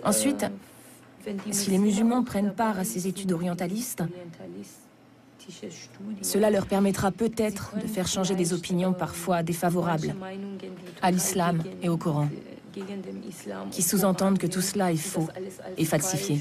Ensuite, si les musulmans prennent part à ces études orientalistes, cela leur permettra peut-être de faire changer des opinions parfois défavorables à l'islam et au Coran, qui sous-entendent que tout cela est faux et falsifié.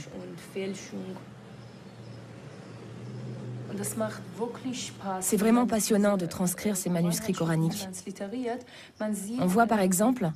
C'est vraiment passionnant de transcrire ces manuscrits coraniques. On voit par exemple,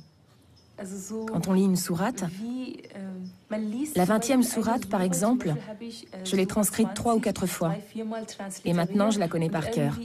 quand on lit une sourate, la vingtième sourate par exemple, je l'ai transcrite trois ou quatre fois. Et maintenant, je la connais par cœur.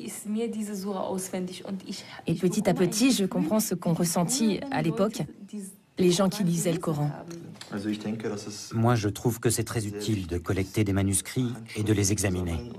Et petit à petit, je comprends ce qu'ont ressenti à l'époque les gens qui lisaient le Coran. Moi, je trouve que c'est très utile de collecter des manuscrits et de les examiner.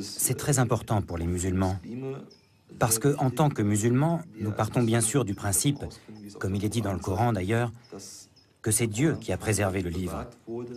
C'est très important pour les musulmans, parce que en tant que musulmans, nous partons bien sûr du principe, comme il est dit dans le Coran d'ailleurs, que c'est Dieu qui a préservé le livre,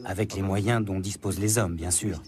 avec les moyens dont disposent les hommes, bien sûr.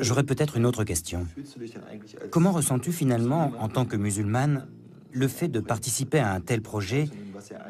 J'aurais peut-être une autre question. Comment ressens-tu finalement, en tant que musulmane, le fait de participer à un tel projet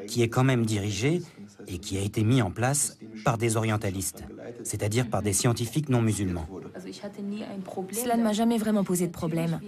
qui est quand même dirigé et qui a été mis en place par des orientalistes, c'est-à-dire par des scientifiques non musulmans? Cela ne m'a jamais vraiment posé de problème.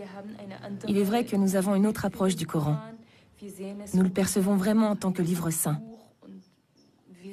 Il est vrai que nous avons une autre approche du Coran. Nous le percevons vraiment en tant que livre saint.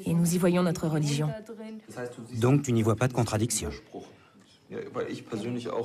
Et nous y voyons notre religion. Donc tu n'y vois pas de contradiction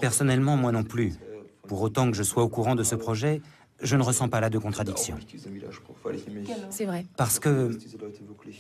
Personnellement, moi non plus. Pour autant que je sois au courant de ce projet, je ne ressens pas là de contradiction. C'est vrai. Parce que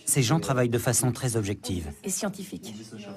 ces gens travaillent de façon très objective. Et scientifique.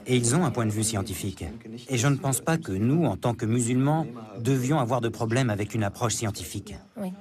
Et ils ont un point de vue scientifique. Et je ne pense pas que nous, en tant que musulmans, devions avoir de problème avec une approche scientifique. Oui.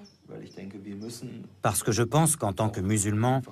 Parce que je pense qu'en tant que musulmans,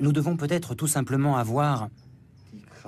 nous devons peut-être tout simplement avoir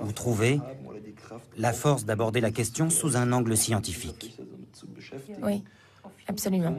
ou trouver la force d'aborder la question sous un angle scientifique. Oui. Absolument.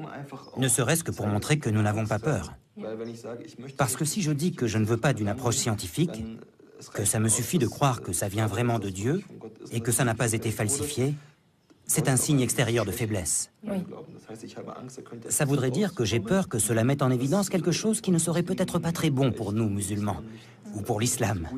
Ne serait-ce que pour montrer que nous n'avons pas peur. Parce que si je dis que je ne veux pas d'une approche scientifique, que ça me suffit de croire que ça vient vraiment de Dieu et que ça n'a pas été falsifié, c'est un signe extérieur de faiblesse. Oui. Ça voudrait dire que j'ai peur que cela mette en évidence quelque chose qui ne serait peut-être pas très bon pour nous, musulmans, ou pour l'islam,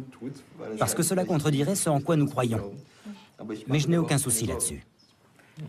parce que cela contredirait ce en quoi nous croyons. Mais je n'ai aucun souci là-dessus.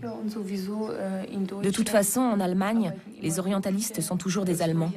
De toute façon, en Allemagne, les orientalistes sont toujours des Allemands.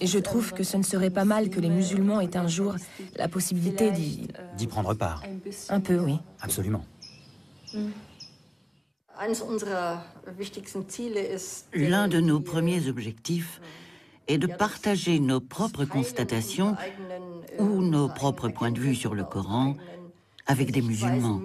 Et je trouve que ce ne serait pas mal que les musulmans aient un jour la possibilité d'y prendre part. Un peu, oui. Absolument. L'un de nos premiers objectifs est de partager nos propres constatations ou nos propres points de vue sur le Coran avec des musulmans.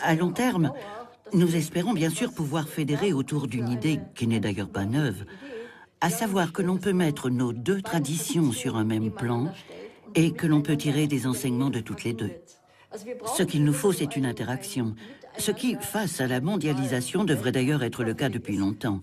À long terme, nous espérons bien sûr pouvoir fédérer autour d'une idée qui n'est d'ailleurs pas neuve, à savoir que l'on peut mettre nos deux traditions sur un même plan et que l'on peut tirer des enseignements de toutes les deux. Ce qu'il nous faut, c'est une interaction. Ce qui, face à la mondialisation, devrait d'ailleurs être le cas depuis longtemps.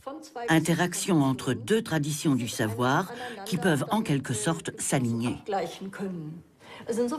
Interaction entre deux traditions du savoir qui peuvent en quelque sorte s'aligner.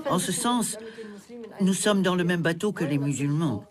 En ce sens, nous sommes dans le même bateau que les musulmans.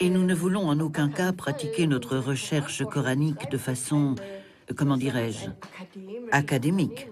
Et nous ne voulons en aucun cas pratiquer notre recherche coranique de façon, comment dirais-je, académique.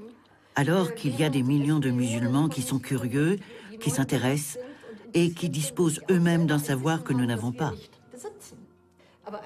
Alors qu'il y a des millions de musulmans qui sont curieux, qui s'intéressent et qui disposent eux-mêmes d'un savoir que nous n'avons pas.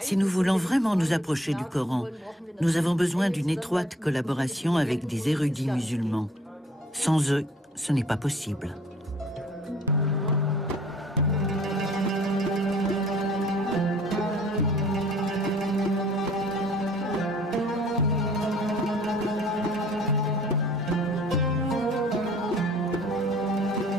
Si nous voulons vraiment nous approcher du Coran, nous avons besoin d'une étroite collaboration avec des érudits musulmans. Sans eux, ce n'est pas possible.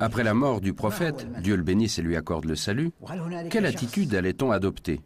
Après la mort du prophète, Dieu le bénisse et lui accorde le salut, quelle attitude allait-on adopter?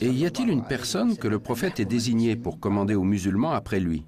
Et y a-t-il une personne que le prophète ait désignée pour commander aux musulmans après lui?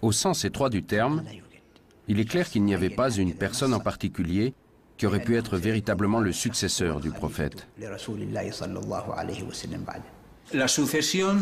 Au sens étroit du terme, il est clair qu'il n'y avait pas une personne en particulier qui aurait pu être véritablement le successeur du prophète. La succession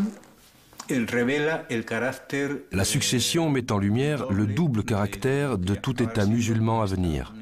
la succession met en lumière le double caractère de tout État musulman à venir,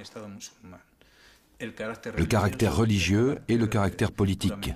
le caractère religieux et le caractère politique.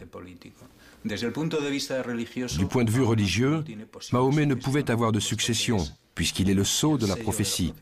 Du point de vue religieux, Mahomet ne pouvait avoir de succession, puisqu'il est le sceau de la prophétie.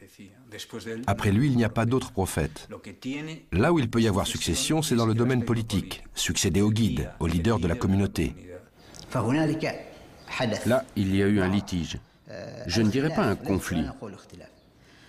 Après lui, il n'y a pas d'autre prophète. Là où il peut y avoir succession, c'est dans le domaine politique, succéder au guide, au leader de la communauté. Là, il y a eu un litige. Je ne dirais pas un conflit.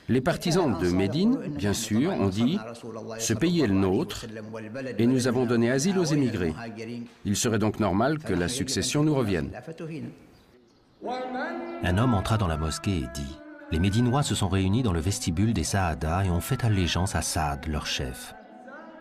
Les partisans de Médine, bien sûr, ont dit Ce pays est le nôtre et nous avons donné asile aux émigrés. Il serait donc normal que la succession nous revienne. Un homme entra dans la mosquée et dit Les Médinois se sont réunis dans le vestibule des Saada et ont fait allégeance à Saad, leur chef.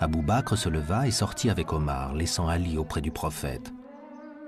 Abou Bakr se leva et sortit avec Omar, laissant Ali auprès du prophète.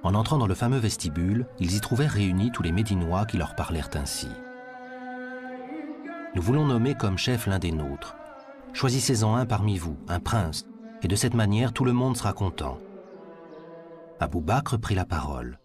En entrant dans le fameux vestibule, ils y trouvèrent réunis tous les Médinois qui leur parlèrent ainsi. Nous voulons nommer comme chef l'un des nôtres. Choisissez-en un parmi vous, un prince, et de cette manière tout le monde sera content. Abou Bakr prit la parole.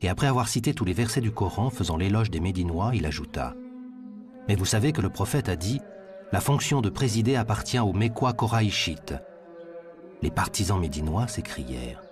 Et après avoir cité tous les versets du Coran faisant l'éloge des Médinois, il ajouta Mais vous savez que le prophète a dit La fonction de présider appartient aux Mécois Koraïchites. Les partisans médinois s'écrièrent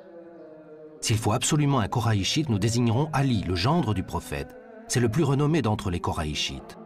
s'il faut absolument un Koraïchite, nous désignerons Ali, le gendre du prophète. C'est le plus renommé d'entre les Koraïchites.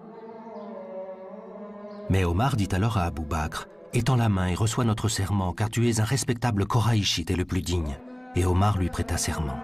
Mais Omar dit alors à Abou Bakr Étends la main et reçois notre serment, car tu es un respectable Koraïchite et le plus digne. Et Omar lui prêta serment.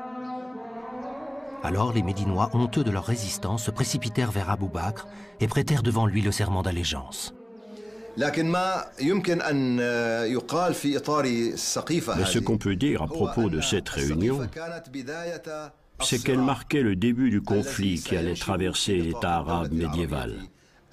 Alors les Médinois, honteux de leur résistance, se précipitèrent vers Abou Bakr et prêtèrent devant lui le serment d'allégeance. Mais ce qu'on peut dire à propos de cette réunion, c'est qu'elle marquait le début du conflit qui allait traverser l'État arabe médiéval,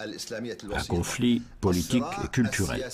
un conflit politique et culturel.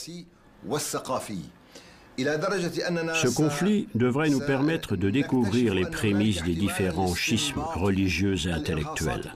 Ce conflit devrait nous permettre de découvrir les prémices des différents schismes religieux et intellectuels.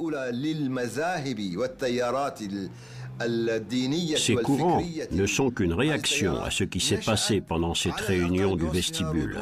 Ces courants ne sont qu'une réaction à ce qui s'est passé pendant cette réunion du vestibule.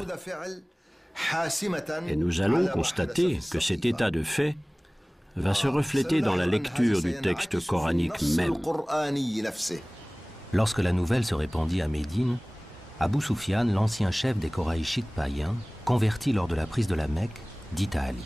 Et nous allons constater que cet état de fait va se refléter dans la lecture du texte coranique même. Lorsque la nouvelle se répandit à Médine, Abu Sufyan, l'ancien chef des Koraïchites païens, converti lors de la prise de la Mecque, dit à Ali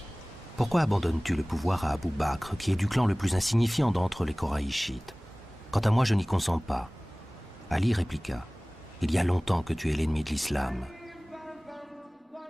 Pourquoi abandonnes-tu le pouvoir à Abu Bakr, qui est du clan le plus insignifiant d'entre les Koraïchites Quant à moi, je n'y consens pas. Ali répliqua Il y a longtemps que tu es l'ennemi de l'islam.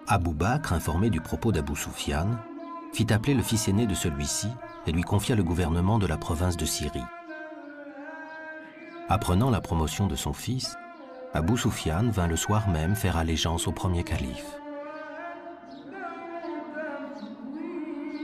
Abou Bakr, informé du propos d'Abou Soufiane, fit appeler le fils aîné de celui-ci et lui confia le gouvernement de la province de Syrie. Apprenant la promotion de son fils, Abou Soufiane vint le soir même faire allégeance au premier calife.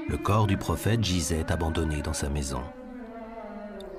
Le corps du prophète gisait abandonné dans sa maison.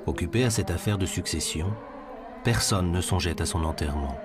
Occupé à cette affaire de succession, personne ne songeait à son enterrement.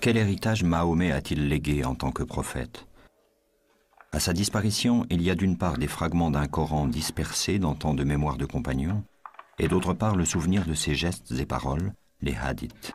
Quel héritage Mahomet a-t-il légué en tant que prophète? À sa disparition, il y a d'une part des fragments d'un Coran dispersés dans tant de mémoires de compagnons, et d'autre part le souvenir de ses gestes et paroles, les hadiths.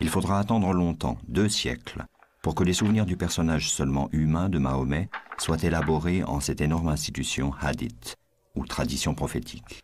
Il faudra attendre longtemps, deux siècles, pour que les souvenirs du personnage seulement humain de Mahomet soient élaborés en cette énorme institution hadith, ou tradition prophétique.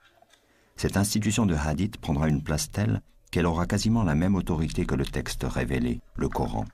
Cette institution de hadith prendra une place telle qu'elle aura quasiment la même autorité que le texte révélé, le Coran.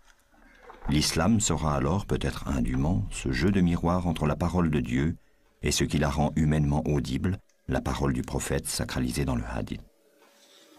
L'islam sera alors, peut-être indûment, ce jeu de miroir entre la parole de Dieu et ce qui la rend humainement audible, la parole du prophète sacralisée dans le hadith.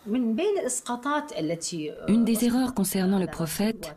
Une des erreurs concernant le prophète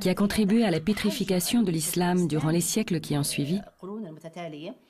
qui a contribué à la pétrification de l'islam durant les siècles qui ont suivi,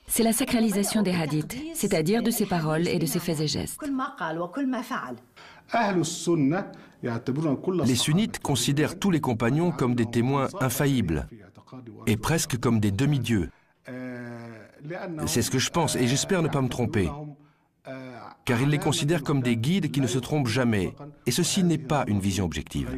c'est la sacralisation des hadiths, c'est-à-dire de ses paroles et de ses faits et gestes. Les sunnites considèrent tous les compagnons comme des témoins infaillibles et presque comme des demi-dieux. C'est ce que je pense et j'espère ne pas me tromper. Car ils les considèrent comme des guides qui ne se trompent jamais. Et ceci n'est pas une vision objective.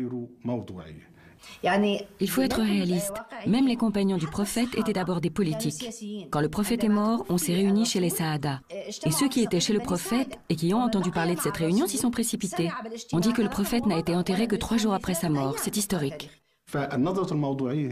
Il faut être réaliste. Même les compagnons du prophète étaient d'abord des politiques. Quand le prophète est mort, on s'est réunis chez les Saada. Et ceux qui étaient chez le prophète et qui ont entendu parler de cette réunion s'y sont précipités. On dit que le prophète n'a été enterré que trois jours après sa mort. C'est historique.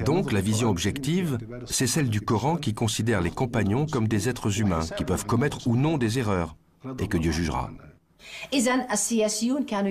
Donc la vision objective, c'est celle du Coran qui considère les compagnons comme des êtres humains qui peuvent commettre ou non des erreurs et que Dieu jugera.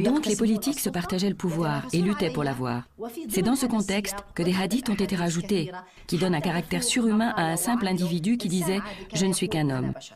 Donc les politiques se partageaient le pouvoir et luttaient pour l'avoir. C'est dans ce contexte que des hadiths ont été rajoutés, qui donnent un caractère surhumain à un simple individu qui disait ⁇ Je ne suis qu'un homme ⁇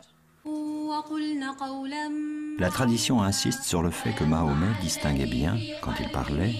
La tradition insiste sur le fait que Mahomet distinguait bien, quand il parlait,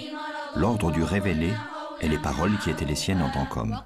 l'ordre du révélé et les paroles qui étaient les siennes en tant qu'homme.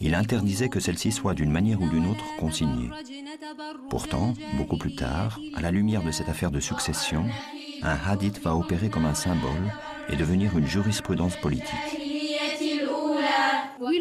Il interdisait que celles-ci soient d'une manière ou d'une autre consignées. Pourtant, beaucoup plus tard, à la lumière de cette affaire de succession, un hadith va opérer comme un symbole et devenir une jurisprudence politique.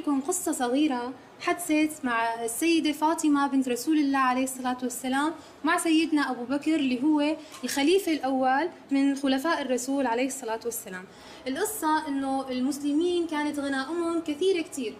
لكم قصة صغيرة حدثت مع السيدة فاطمة بنت رسول الله عليه الصلاة والسلام مع سيدنا أبو بكر اللي هو الخليفة الأول من خلفاء الرسول عليه الصلاة والسلام القصة إنه المسلمين كانت غنائمهم كثيرة كتير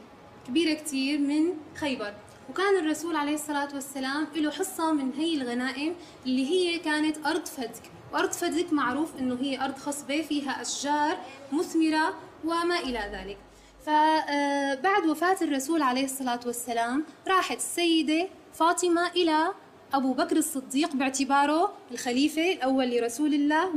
كبيرة كتير من خيبر. وكان الرسول عليه الصلاة والسلام له حصة من هي الغنائم اللي هي كانت أرض فدك. وأرض فدك معروف إنه هي أرض خصبة فيها أشجار مثمرة وما إلى ذلك. فبعد وفاة الرسول عليه الصلاة والسلام راحت السيدة فاطمة إلى أبو بكر الصديق باعتباره الخليفة الأول لرسول الله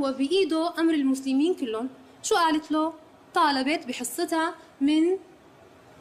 وبإيده أمر المسلمين كلهم. شو قالت له؟ طالبت بحصتها من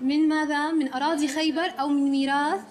من ماذا؟ من أراضي خيبر أو من ميراث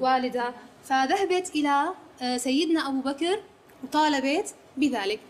والدها فذهبت إلى سيدنا أبو بكر وطالبت بذلك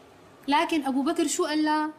لكن أبو بكر شو قال لها؟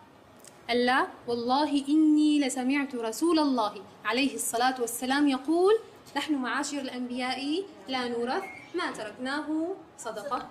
قال لا والله إني لسمعت رسول الله عليه الصلاة والسلام يقول نحن معاشر الأنبياء لا نورث ما تركناه صدقة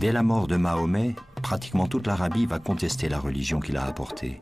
Dès la mort de Mahomet, pratiquement toute l'Arabie va contester la religion qu'il a apportée.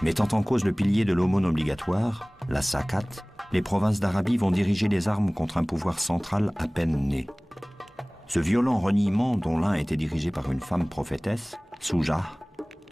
Mettant en cause le pilier de l'aumône obligatoire, la sakat, les provinces d'Arabie vont diriger les armes contre un pouvoir central à peine né. Ce violent reniement, dont l'un était dirigé par une femme prophétesse, Soujah,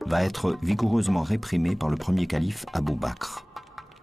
va être vigoureusement réprimé par le premier calife Abou Bakr.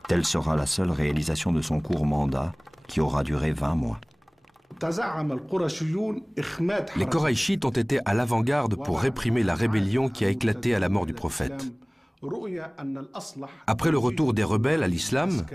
Telle sera la seule réalisation de son court mandat, qui aura duré 20 mois. Les Koraïchites ont été à l'avant-garde pour réprimer la rébellion qui a éclaté à la mort du prophète. Après le retour des rebelles à l'islam,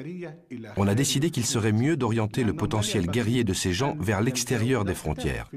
on a décidé qu'il serait mieux d'orienter le potentiel guerrier de ces gens vers l'extérieur des frontières.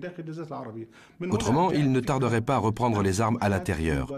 Autrement, ils ne tarderaient pas à reprendre les armes à l'intérieur.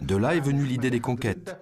De là est venue l'idée des conquêtes.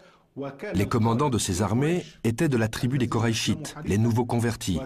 Les commandants de ces armées étaient de la tribu des Koraïchites, les nouveaux convertis,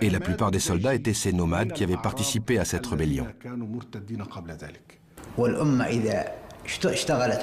et la plupart des soldats étaient ces nomades qui avaient participé à cette rébellion.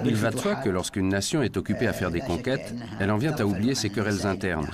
Il va de soi que lorsqu'une nation est occupée à faire des conquêtes, elle en vient à oublier ses querelles internes.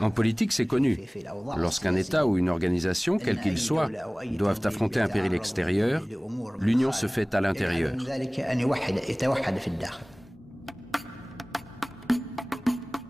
En politique, c'est connu. Lorsqu'un État ou une organisation, quel qu'il soit, doivent affronter un péril extérieur, l'union se fait à l'intérieur.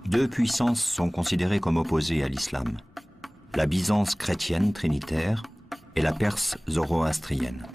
Deux puissances sont considérées comme opposées à l'islam. La Byzance chrétienne trinitaire et la Perse zoroastrienne.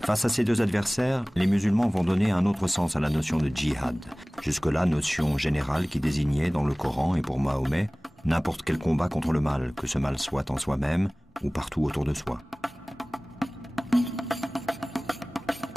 Face à ces deux adversaires, les musulmans vont donner un autre sens à la notion de djihad. Jusque-là, notion générale qui désignait dans le Coran et pour Mahomet n'importe quel combat contre le mal, que ce mal soit en soi-même ou partout autour de soi.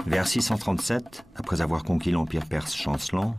Vers 637, après avoir conquis l'empire perse chancelant,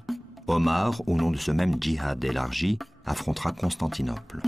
Omar, au nom de ce même djihad élargi, affrontera Constantinople.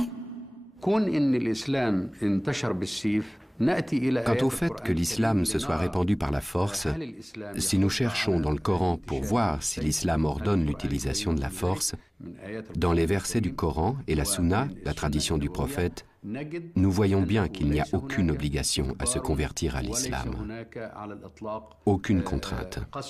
Quant au fait que l'islam se soit répandu par la force, si nous cherchons dans le Coran pour voir si l'islam ordonne l'utilisation de la force, dans les versets du Coran et la Sunna, la tradition du prophète, nous voyons bien qu'il n'y a aucune obligation à se convertir à l'islam, aucune contrainte. Quand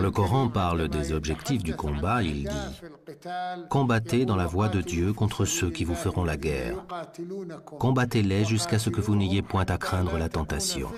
le Coran parle des objectifs du combat, il dit ⁇ Combattez dans la voie de Dieu contre ceux qui vous feront la guerre. Combattez-les jusqu'à ce que vous n'ayez point à craindre la tentation.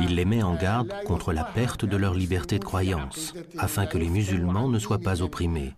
Il les met en garde contre la perte de leur liberté de croyance, afin que les musulmans ne soient pas opprimés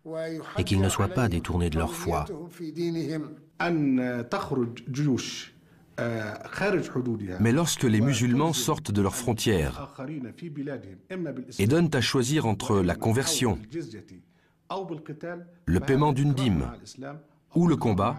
et qu'ils ne soient pas détournés de leur foi. Mais lorsque les musulmans sortent de leurs frontières et donnent à choisir entre la conversion, le paiement d'une dîme ou le combat,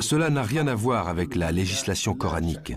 cela n'a rien à voir avec la législation coranique.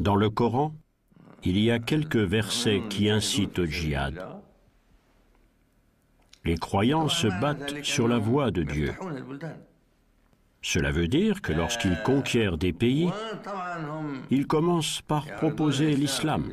Dans le Coran, il y a quelques versets qui incitent au djihad. Les croyants se battent sur la voie de Dieu. Cela veut dire que lorsqu'ils conquièrent des pays, ils commencent par proposer l'islam.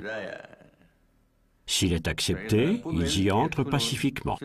S'il est accepté, ils y entrent pacifiquement.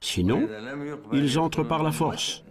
Sinon, ils entrent par la force.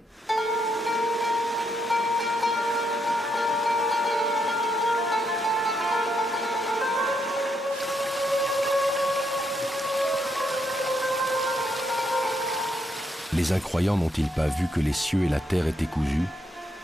Les incroyants n'ont-ils pas vu que les cieux et la terre étaient cousus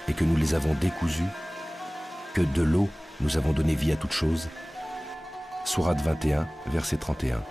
et que nous les avons décousus Que de l'eau nous avons donné vie à toute chose Sourate 21, verset 31.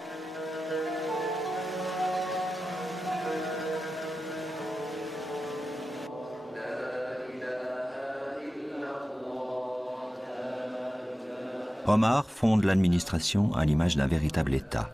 Omar fonde l'administration à l'image d'un véritable État.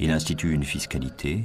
Il institue une fiscalité,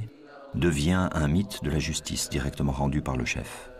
devient un mythe de la justice directement rendu par le chef.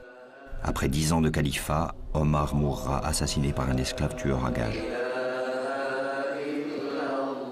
Après dix ans de califat, Omar mourra assassiné par un esclave tueur à gages.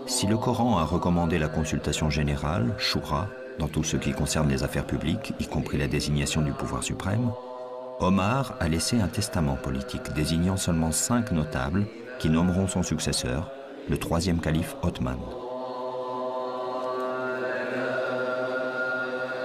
Si le Coran a recommandé la consultation générale, Shura, dans tout ce qui concerne les affaires publiques, y compris la désignation du pouvoir suprême, Omar a laissé un testament politique désignant seulement cinq notables qui nommeront son successeur, le troisième calife Othman.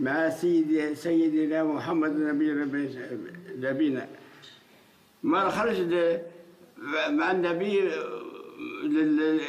مع سيدي سيدنا محمد نبي نبينا. ما خرج مع النبي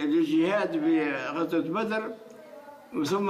للجهاد في غزوة بدر ثم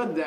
رد.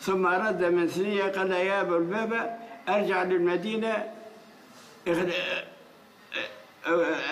ثم رد من سنية قال يا أبا البابا أرجع للمدينة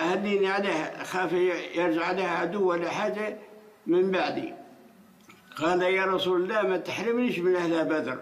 أهنيني عليها خاف يرجع عليها عدو ولا حاجة من بعدي. قال يا رسول الله ما تحرمنيش من أهل بدر.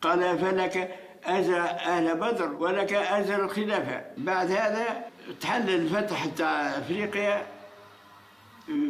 قال فلك أجر أهل بدر ولك أجر الخلافة. بعد هذا تحل الفتح تاع أفريقيا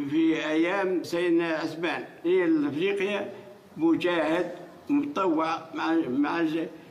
في أيام سيدنا عثمان. هي أفريقيا مجاهد متطوع مع مع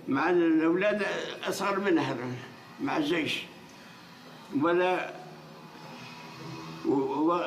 مع الأولاد أصغر منها مع الجيش. ولا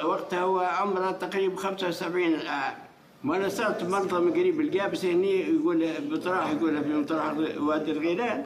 وقتها هو عمره تقريبا 75 عام وانا صرت منطقه من قريب القابس هني يقول بطراح يقول في مطرح وادي الغيلان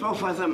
توفى ثم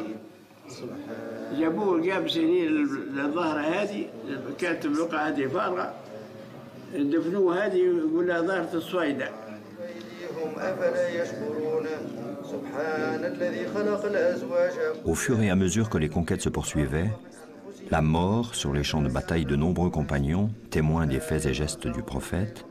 Au fur et à mesure que les conquêtes se poursuivaient, la mort sur les champs de bataille de nombreux compagnons, témoins des faits et gestes du prophète,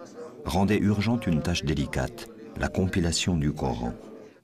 rendait urgente une tâche délicate, la compilation du Coran.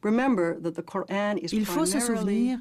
Il faut se souvenir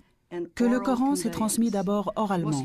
que le Coran s'est transmis d'abord oralement.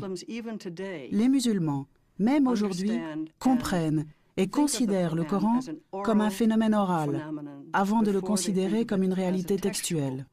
Les musulmans, même aujourd'hui, comprennent et considèrent le Coran comme un phénomène oral, avant de le considérer comme une réalité textuelle.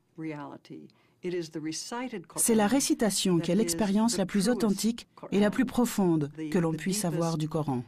C'est la récitation qui est l'expérience la plus authentique et la plus profonde que l'on puisse avoir du Coran.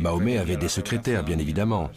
Mahomet avait des secrétaires, bien évidemment.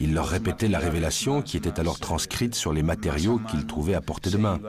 Il leur répétait la révélation qui était alors transcrite sur les matériaux qu'il trouvait à portée de main.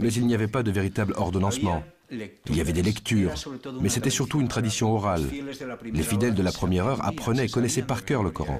Mais il n'y avait pas de véritable ordonnancement. Il y avait des lectures, mais c'était surtout une tradition orale. Les fidèles de la première heure apprenaient et connaissaient par cœur le Coran.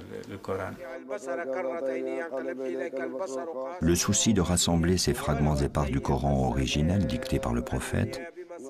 Le souci de rassembler ces fragments épars du Coran originel dicté par le prophète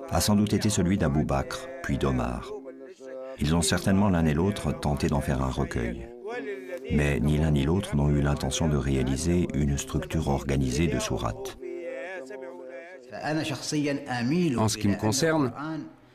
a sans doute été celui d'Abou Bakr, puis d'Omar. Ils ont certainement l'un et l'autre tenté d'en faire un recueil. Mais ni l'un ni l'autre n'ont eu l'intention de réaliser une structure organisée de sourates. En ce qui me concerne,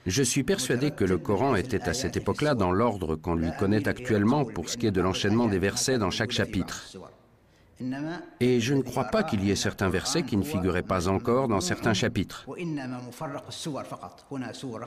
je suis persuadé que le Coran était à cette époque-là dans l'ordre qu'on lui connaît actuellement pour ce qui est de l'enchaînement des versets dans chaque chapitre. Et je ne crois pas qu'il y ait certains versets qui ne figuraient pas encore dans certains chapitres.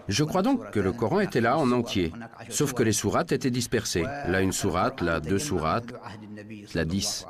Je crois donc que le Coran était là en entier, sauf que les sourates étaient dispersées. Là une sourate, là deux sourates, là dix.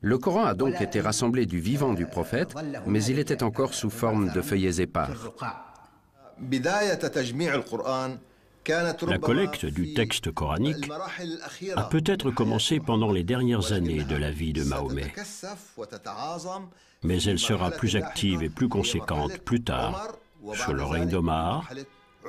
Le Coran a donc été rassemblé du vivant du prophète, mais il était encore sous forme de feuillets épars. La collecte du texte coranique a peut-être commencé pendant les dernières années de la vie de Mahomet, mais elle sera plus active et plus conséquente plus tard, sous le règne d'Omar,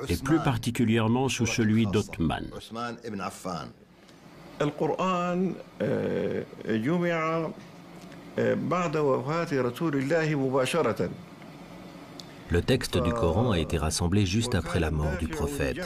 et plus particulièrement sous celui d'Othman. Le texte du Coran a été rassemblé juste après la mort du prophète.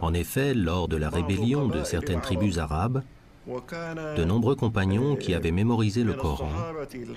En effet, lors de la rébellion de certaines tribus arabes, de nombreux compagnons qui avaient mémorisé le Coran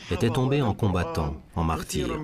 étaient tombés en combattant, en martyrs.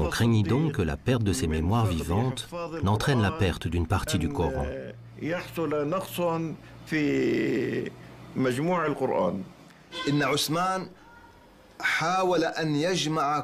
On craignit donc que la perte de ces mémoires vivantes n'entraîne la perte d'une partie du Coran.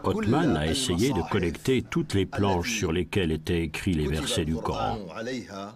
Othman a essayé de collecter toutes les planches sur lesquelles étaient écrits les versets du Coran.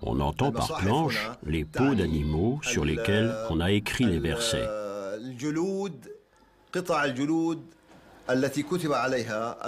On entend par planches les peaux d'animaux sur lesquelles on a écrit les versets.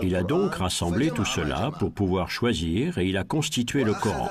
Il a donc rassemblé tout cela pour pouvoir choisir et il a constitué le Coran.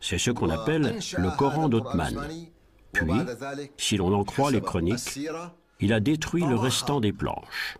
C'est ce qu'on appelle le Coran d'Othman. Puis, si l'on en croit les chroniques, il a détruit le restant des planches.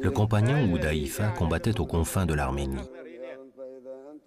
Le compagnon Oudaïfa combattait aux confins de l'Arménie.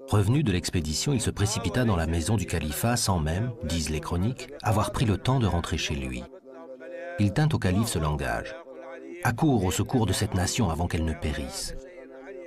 Revenu de l'expédition, il se précipita dans la maison du califat sans même, disent les chroniques, avoir pris le temps de rentrer chez lui. Il tint au calife ce langage. Accours au secours de cette nation avant qu'elle ne périsse.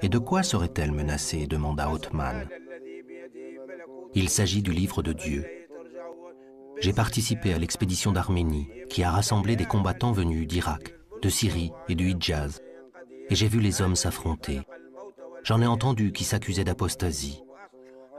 Et de quoi serait-elle menacée demanda Othman. Il s'agit du livre de Dieu. J'ai participé à l'expédition d'Arménie qui a rassemblé des combattants venus d'Irak, de Syrie et du Hijaz. Et j'ai vu les hommes s'affronter. J'en ai entendu qui s'accusaient d'apostasie.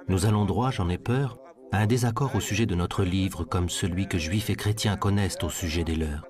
Nous allons droit, j'en ai peur, à un désaccord au sujet de notre livre comme celui que juifs et chrétiens connaissent au sujet des leurs.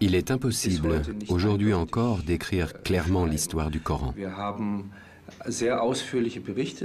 Il est impossible, aujourd'hui encore, d'écrire clairement l'histoire du Coran.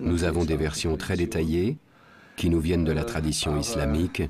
Nous avons des versions très détaillées qui nous viennent de la tradition islamique,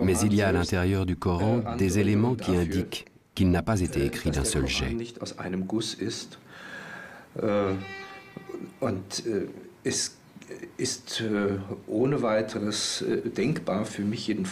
mais il y a à l'intérieur du Coran des éléments qui indiquent qu'il n'a pas été écrit d'un seul jet.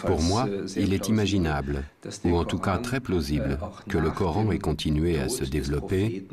Pour moi, il est imaginable, ou en tout cas très plausible, que le Coran ait continué à se développer,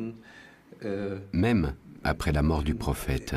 même après la mort du prophète.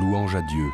Louange à Dieu,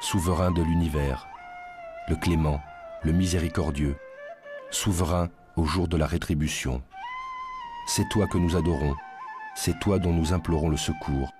souverain de l'univers, le clément, le miséricordieux, souverain au jour de la rétribution. C'est toi que nous adorons, c'est toi dont nous implorons le secours.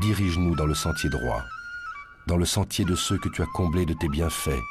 Dirige-nous dans le sentier droit, dans le sentier de ceux que tu as comblés de tes bienfaits,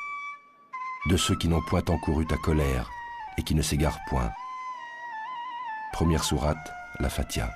de ceux qui n'ont point encouru ta colère et qui ne s'égarent point. Première sourate, la Fatia.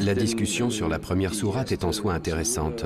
La discussion sur la première sourate est en soi intéressante.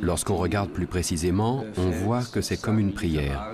Lorsqu'on regarde plus précisément, on voit que c'est comme une prière.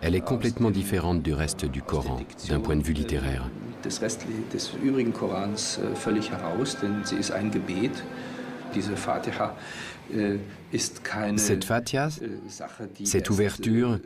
Elle est complètement différente du reste du Coran, d'un point de vue littéraire. Cette Fatiha, cette ouverture,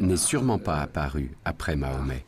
n'est sûrement pas apparue après Mahomet.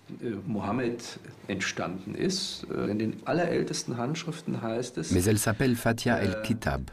Mais elle s'appelle Fatiha el-Kitab,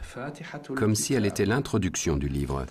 comme si elle était l'introduction du livre.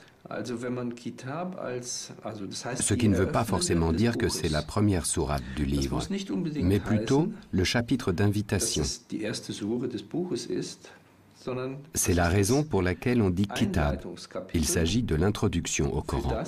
Ce qui ne veut pas forcément dire que c'est la première sourate du livre, mais plutôt le chapitre d'invitation. C'est la raison pour laquelle on dit Kitab. Il s'agit de l'introduction au Coran.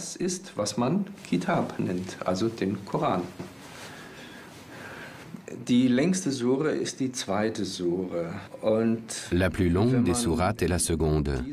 La plus longue des sourates est la seconde.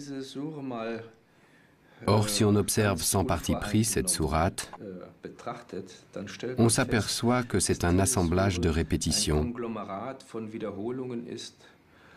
Or, si on observe sans parti pris cette sourate, on s'aperçoit que c'est un assemblage de répétitions,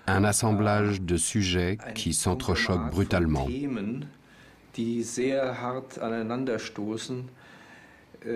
un assemblage de sujets qui s'entrechoquent brutalement.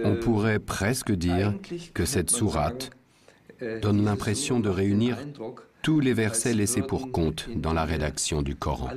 On pourrait presque dire que cette sourate donne l'impression de réunir tous les versets laissés pour compte dans la rédaction du Coran.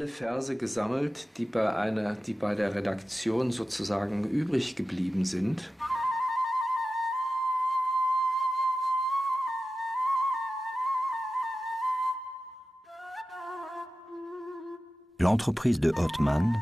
L'entreprise de Hotman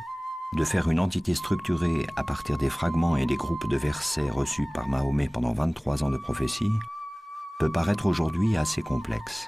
de faire une entité structurée à partir des fragments et des groupes de versets reçus par Mahomet pendant 23 ans de prophétie peut paraître aujourd'hui assez complexe.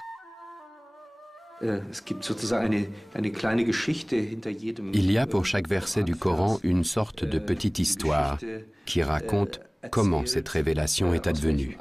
Il y a pour chaque verset du Coran une sorte de petite histoire qui raconte comment cette révélation est advenue.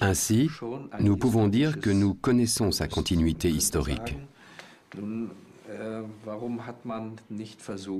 Ainsi, nous pouvons dire que nous connaissons sa continuité historique.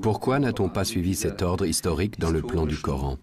Pourquoi n'a-t-on pas suivi cet ordre historique dans le plan du Coran?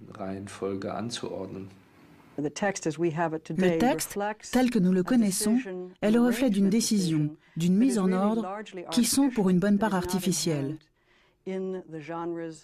Le texte, tel que nous le connaissons, est le reflet d'une décision, d'une mise en ordre, qui sont pour une bonne part artificielles.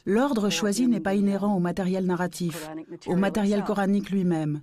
L'ordre choisi n'est pas inhérent au matériel narratif, au matériel coranique lui-même.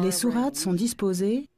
Les sourates sont disposées,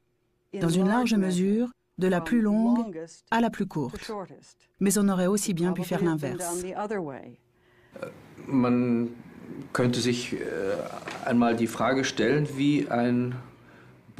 dans une large mesure, de la plus longue à la plus courte. Mais on aurait aussi bien pu faire l'inverse.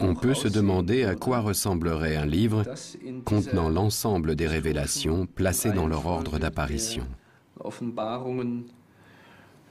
On peut se demander à quoi ressemblerait un livre contenant l'ensemble des révélations placées dans leur ordre d'apparition.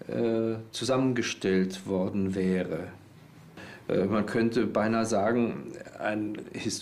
Äh, zusammengestellt worden wäre. Äh,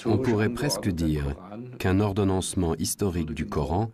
On pourrait presque dire qu'un ordonnancement historique du Coran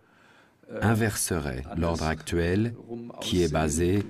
äh, inverserait l'ordre actuel qui est basé,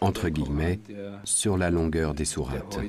entre guillemets, sur la longueur des sourates.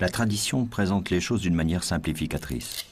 La tradition présente les choses d'une manière simplificatrice.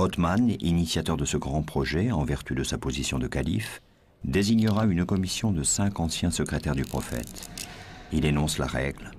Othman, initiateur de ce grand projet en vertu de sa position de calife, désignera une commission de cinq anciens secrétaires du prophète. Il énonce la règle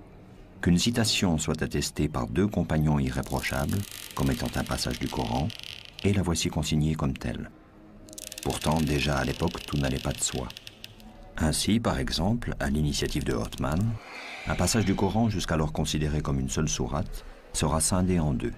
qu'une citation soit attestée par deux compagnons irréprochables, comme étant un passage du Coran, et la voici consignée comme telle. Pourtant, déjà à l'époque, tout n'allait pas de soi. Ainsi, par exemple, à l'initiative de Hotman, un passage du Coran jusqu'alors considéré comme une seule sourate sera scindé en deux.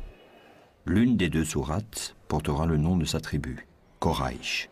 L'une des deux sourates portera le nom de sa tribu, Koraïch.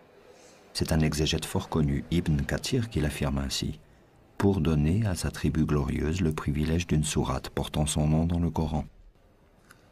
C'est un exégète fort connu, Ibn Kathir, qui l'affirme ainsi, pour donner à sa tribu glorieuse le privilège d'une sourate portant son nom dans le Coran.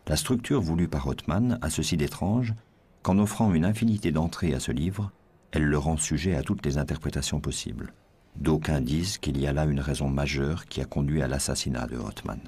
La structure voulue par Othman a ceci d'étrange qu'en offrant une infinité d'entrées à ce livre, elle le rend sujet à toutes les interprétations possibles. D'aucuns disent qu'il y a là une raison majeure qui a conduit à l'assassinat de Othman.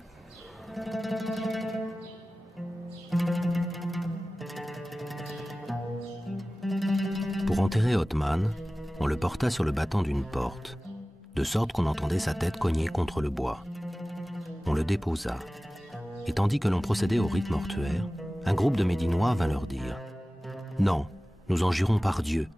Pour enterrer Othman, on le porta sur le battant d'une porte, de sorte qu'on entendait sa tête cogner contre le bois. On le déposa et tandis que l'on procédait au rite mortuaire, un groupe de Médinois vint leur dire « Non, nous en jurons par Dieu,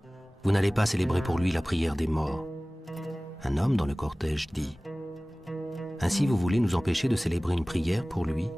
vous n'allez pas célébrer pour lui la prière des morts. » Un homme dans le cortège dit « Ainsi vous voulez nous empêcher de célébrer une prière pour lui?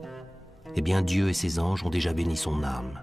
Eh bien Dieu et ses anges ont déjà béni son âme. »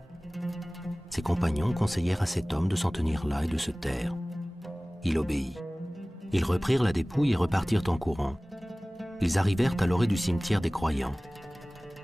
Ses compagnons conseillèrent à cet homme de s'en tenir là et de se taire. Il obéit. Ils reprirent la dépouille et repartirent en courant. Ils arrivèrent à l'orée du cimetière des croyants.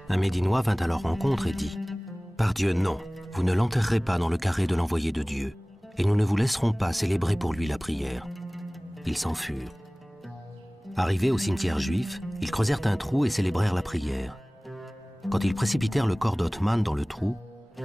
Un Médinois vint à leur rencontre et dit « Par Dieu, non, vous ne l'enterrerez pas dans le carré de l'envoyé de Dieu, et nous ne vous laisserons pas célébrer pour lui la prière. » Ils s'en furent. Arrivés au cimetière juif, ils creusèrent un trou et célébrèrent la prière. Quand ils précipitèrent le corps d'Othman dans le trou,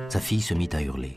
sa fille se mit à hurler.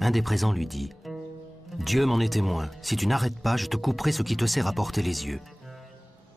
Un des présents lui dit « Dieu m'en est témoin, si tu n'arrêtes pas, je te couperai ce qui te sert à porter les yeux. »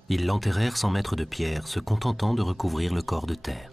Ils l'enterrèrent sans mettre de pierre, se contentant de recouvrir le corps de terre.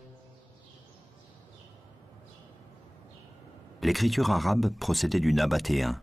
L'écriture arabe procédait du nabatéen,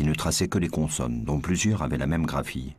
qui ne traçait que les consonnes, dont plusieurs avaient la même graphie.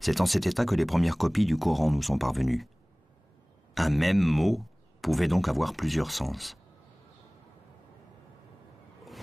C'est en cet état que les premières copies du Coran nous sont parvenues. Un même mot pouvait donc avoir plusieurs sens.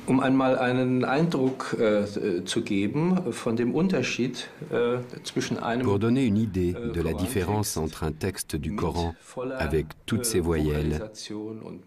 um einmal einen Eindruck äh, zu geben von dem Unterschied äh, zwischen einem Pour donner une idée äh, de la différence entre un texte du Coran avec toutes ses voyelles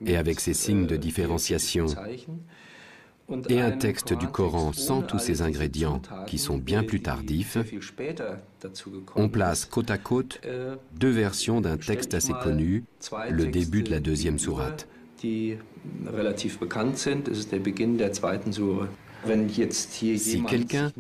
et avec ses signes de différenciation et un texte du Coran sans tous ces ingrédients qui sont bien plus tardifs, on place côte à côte deux versions d'un texte assez connu, le début de la deuxième sourate. Si quelqu'un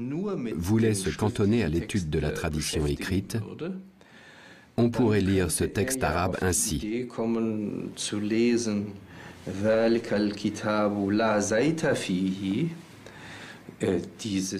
voulait se cantonner à l'étude de la tradition écrite, on pourrait lire ce texte arabe ainsi.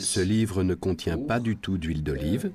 Ce livre ne contient pas du tout d'huile d'olive.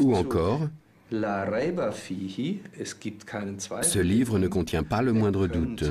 Ou encore, ce livre ne contient pas le moindre doute.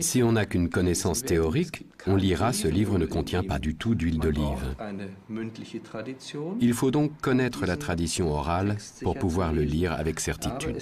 Si on n'a qu'une connaissance théorique, on lira ce livre ne contient pas du tout d'huile d'olive. Il faut donc connaître la tradition orale pour pouvoir le lire avec certitude.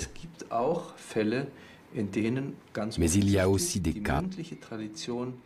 Mais il y a aussi des cas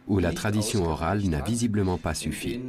où la tradition orale n'a visiblement pas suffi.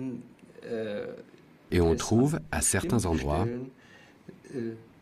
Et on trouve, à certains endroits,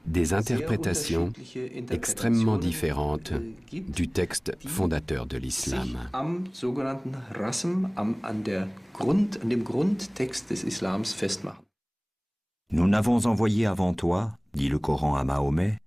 des interprétations extrêmement différentes du texte fondateur de l'islam. Nous n'avons envoyé avant toi, dit le Coran à Mahomet,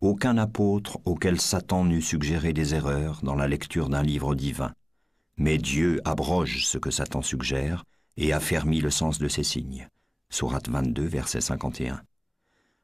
aucun apôtre auquel Satan n'eût suggéré des erreurs dans la lecture d'un livre divin. Mais Dieu abroge ce que Satan suggère et affermit le sens de ses signes. Sourate 22, verset 51.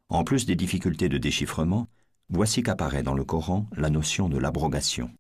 En plus des difficultés de déchiffrement, voici qu'apparaît dans le Coran la notion de l'abrogation.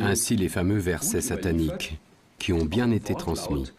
Ainsi les fameux versets sataniques, qui ont bien été transmis,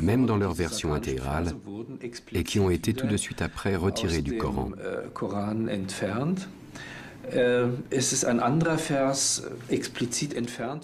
même dans leur version intégrale, et qui ont été tout de suite après retirés du Coran. Äh,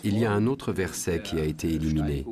Il y a un autre verset qui a été éliminé,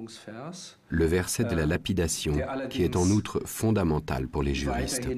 le verset de la lapidation, qui est en outre fondamental pour les juristes.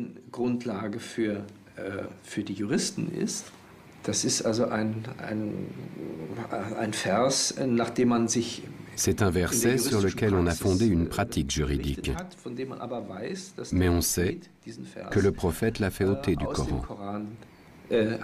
C'est un verset sur lequel on a fondé une pratique juridique. Mais on sait que le prophète l'a fait ôter du Coran. Äh.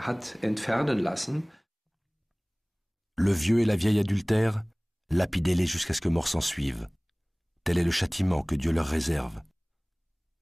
Le vieux et la vieille adultère, lapidez-les jusqu'à ce que mort s'en suive. Tel est le châtiment que Dieu leur réserve.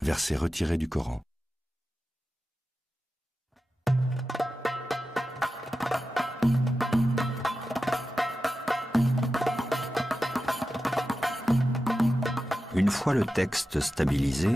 Verset retiré du Coran. Une fois le texte stabilisé,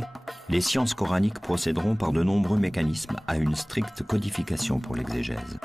les sciences coraniques procéderont par de nombreux mécanismes à une stricte codification pour l'exégèse.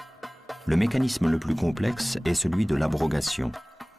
Le mécanisme le plus complexe est celui de l'abrogation.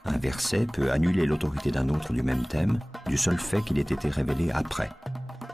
Un verset peut annuler l'autorité d'un autre du même thème du seul fait qu'il ait été révélé après.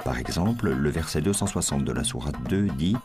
Par exemple, le verset 260 de la Sourate 2 dit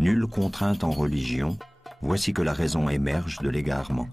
Nulle contrainte en religion, voici que la raison émerge de l'égarement.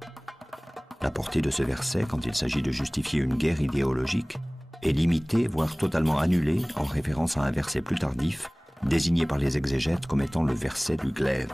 La portée de ce verset, quand il s'agit de justifier une guerre idéologique, est limitée, voire totalement annulée, en référence à un verset plus tardif, désigné par les exégètes comme étant le verset du glaive.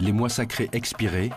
Les mois sacrés expirés,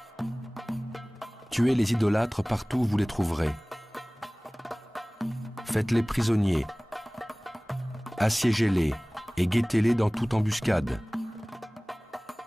tuez les idolâtres partout où vous les trouverez. Faites-les prisonniers, assiégez-les et guettez-les dans toute embuscade.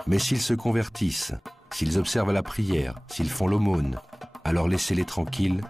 Mais s'ils se convertissent, s'ils observent la prière, s'ils font l'aumône, alors laissez-les tranquilles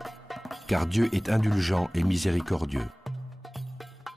car Dieu est indulgent et miséricordieux.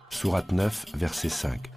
Sourate 9, verset 5.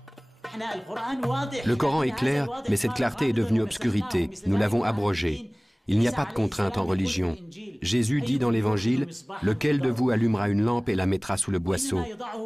Le Coran est clair, mais cette clarté est devenue obscurité. Nous l'avons abrogé. Il n'y a pas de contrainte en religion. Jésus dit dans l'Évangile, Lequel de vous allumera une lampe et la mettra sous le boisseau?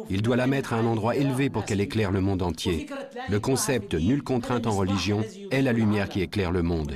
Il doit la mettre à un endroit élevé pour qu'elle éclaire le monde entier. Le concept nulle contrainte en religion est la lumière qui éclaire le monde.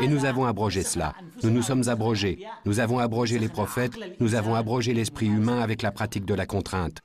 Et nous avons abrogé cela. Nous nous sommes abrogés. Nous avons abrogé les prophètes. Nous avons abrogé l'esprit humain avec la pratique de la contrainte.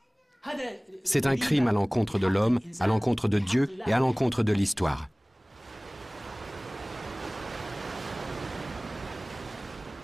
C'est un crime à l'encontre de l'homme, à l'encontre de Dieu et à l'encontre de l'histoire.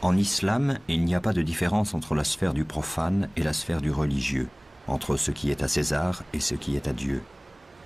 En islam, il n'y a pas de différence entre la sphère du profane et la sphère du religieux, entre ce qui est à César et ce qui est à Dieu.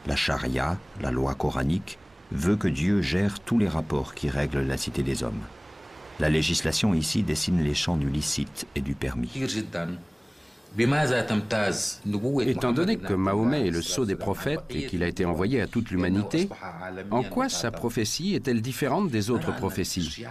La charia, la loi coranique, veut que Dieu gère tous les rapports qui règlent la cité des hommes. La législation ici dessine les champs du licite et du permis. Étant donné que Mahomet est le sceau des prophètes et qu'il a été envoyé à toute l'humanité, en quoi sa prophétie est-elle différente des autres prophéties?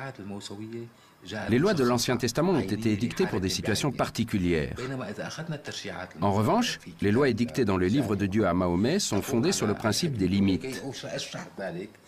Les lois de l'Ancien Testament ont été édictées pour des situations particulières. En revanche, les lois édictées dans le livre de Dieu à Mahomet sont fondées sur le principe des limites.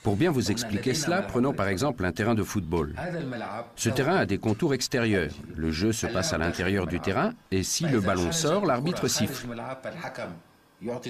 Pour bien vous expliquer cela, prenons par exemple un terrain de football. Ce terrain a des contours extérieurs. Le jeu se passe à l'intérieur du terrain et si le ballon sort, l'arbitre siffle.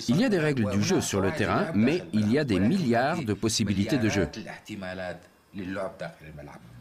Il y a des règles du jeu sur le terrain, mais il y a des milliards de possibilités de jeu.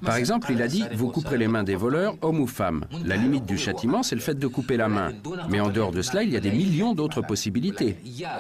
Par exemple, il a dit Vous couperez les mains des voleurs, hommes ou femmes. La limite du châtiment, c'est le fait de couper la main. Mais en dehors de cela, il y a des millions d'autres possibilités.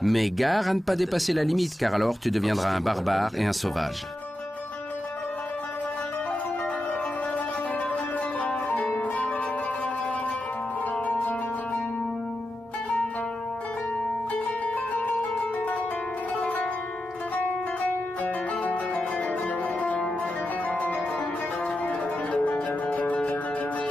Mais gare à ne pas dépasser la limite, car alors tu deviendras un barbare et un sauvage.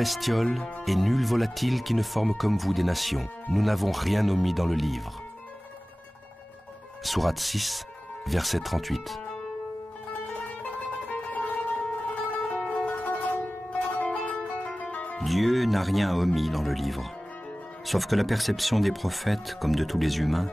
Bestiole et nul volatile qui ne forme comme vous des nations. Nous n'avons rien omis dans le livre. Sourate 6, verset 38. Dieu n'a rien omis dans le livre, sauf que la perception des prophètes, comme de tous les humains,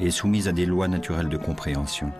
est soumise à des lois naturelles de compréhension.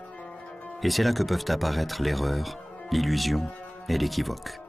Et c'est là que peuvent apparaître l'erreur, l'illusion et l'équivoque.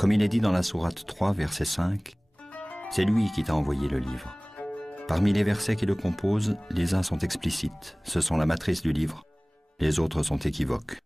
Comme il est dit dans la sourate 3, verset 5, c'est lui qui t'a envoyé le livre. Parmi les versets qui le composent, les uns sont explicites, ce sont la matrice du livre, les autres sont équivoques.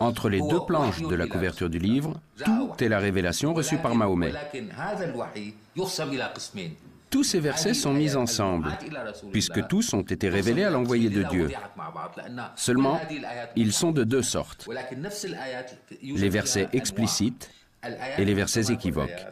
Entre les deux planches de la couverture du livre, tout est la révélation reçue par Mahomet. Tous ces versets sont mis ensemble, puisque tous ont été révélés à l'envoyé de Dieu. Seulement, ils sont de deux sortes, les versets explicites et les versets équivoques.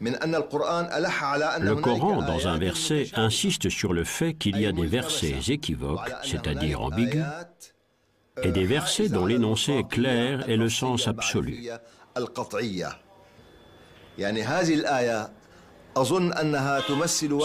Le Coran, dans un verset, insiste sur le fait qu'il y a des versets équivoques, c'est-à-dire ambigus, et des versets dont l'énoncé est clair et le sens absolu.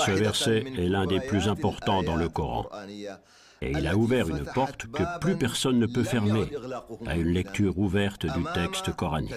Ce verset est l'un des plus importants dans le Coran. Et il a ouvert une porte que plus personne ne peut fermer à une lecture ouverte du texte coranique.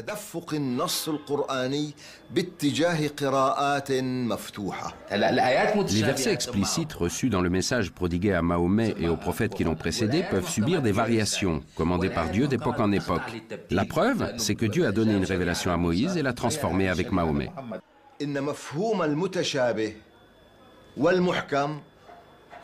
Les versets explicites reçus dans le message prodigué à Mahomet et aux prophètes qui l'ont précédé peuvent subir des variations, commandées par Dieu d'époque en époque. La preuve, c'est que Dieu a donné une révélation à Moïse et l'a transformée avec Mahomet.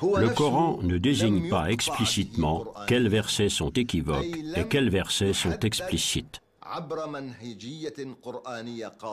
Le Coran ne désigne pas explicitement quels versets sont équivoques et quels versets sont explicites.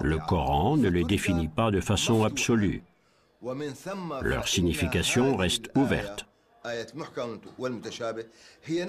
Le Coran ne les définit pas de façon absolue. Leur signification reste ouverte.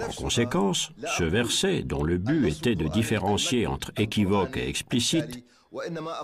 En conséquence, ce verset, dont le but était de différencier entre équivoque et explicite,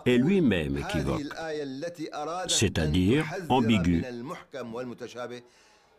est lui-même équivoque, c'est-à-dire ambigu,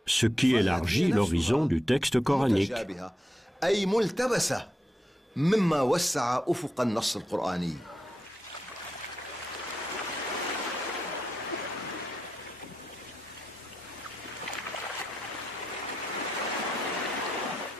ce qui élargit l'horizon du texte coranique.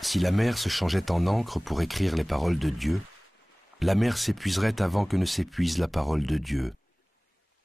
Si la mer se changeait en encre pour écrire les paroles de Dieu, la mer s'épuiserait avant que ne s'épuise la parole de Dieu,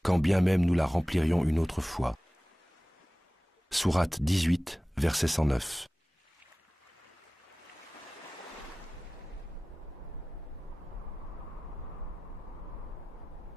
quand bien même nous la remplirions une autre fois. Sourate 18, verset 109.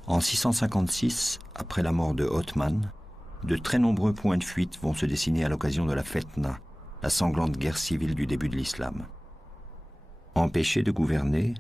En 656, après la mort de Othman, de très nombreux points de fuite vont se dessiner à l'occasion de la Fetna, la sanglante guerre civile du début de l'islam. Empêché de gouverner,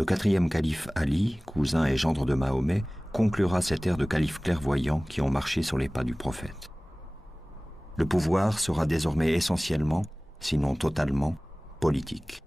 le quatrième calife Ali, cousin et gendre de Mahomet, conclura cette ère de califes clairvoyants qui ont marché sur les pas du prophète. Le pouvoir sera désormais essentiellement, sinon totalement, politique.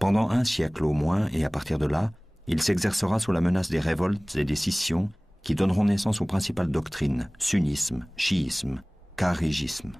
Pendant un siècle au moins, et à partir de là, il s'exercera sous la menace des révoltes et des scissions qui donneront naissance aux principales doctrines, sunnisme, chiisme, kharijisme.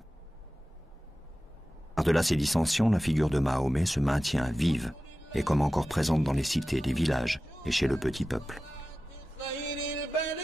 Par-delà ces dissensions, la figure de Mahomet se maintient vive et comme encore présente dans les cités, les villages et chez le petit peuple.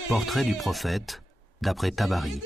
Portrait du prophète, d'après Tabari.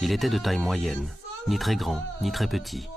Il était de taille moyenne, ni très grand, ni très petit.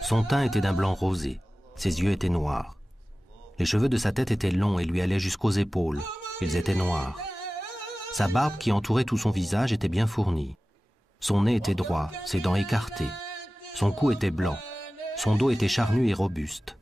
Son teint était d'un blanc rosé, ses yeux étaient noirs. Les cheveux de sa tête étaient longs et lui allaient jusqu'aux épaules, ils étaient noirs. Sa barbe qui entourait tout son visage était bien fournie. Son nez était droit, ses dents écartées. Son cou était blanc, son dos était charnu et robuste.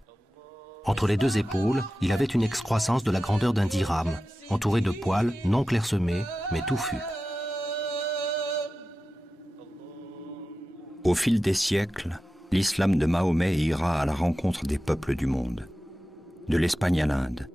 Entre les deux épaules, il avait une excroissance de la grandeur d'un dirham, entouré de poils non clairsemés, mais touffus. Au fil des siècles, l'islam de Mahomet ira à la rencontre des peuples du monde. De l'Espagne à l'Inde,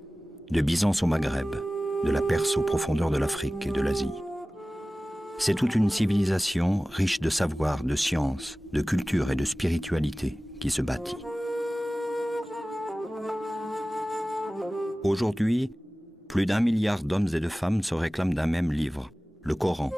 de Byzance au Maghreb, de la Perse aux profondeurs de l'Afrique et de l'Asie. C'est toute une civilisation riche de savoir, de science, de culture et de spiritualité qui se bâtit. Aujourd'hui, plus d'un milliard d'hommes et de femmes se réclament d'un même livre, le Coran,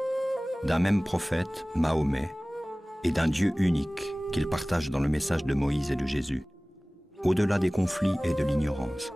d'un même prophète, Mahomet, et d'un Dieu unique qu'ils partagent dans le message de Moïse et de Jésus, au-delà des conflits et de l'ignorance,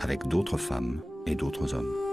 avec d'autres femmes et d'autres hommes.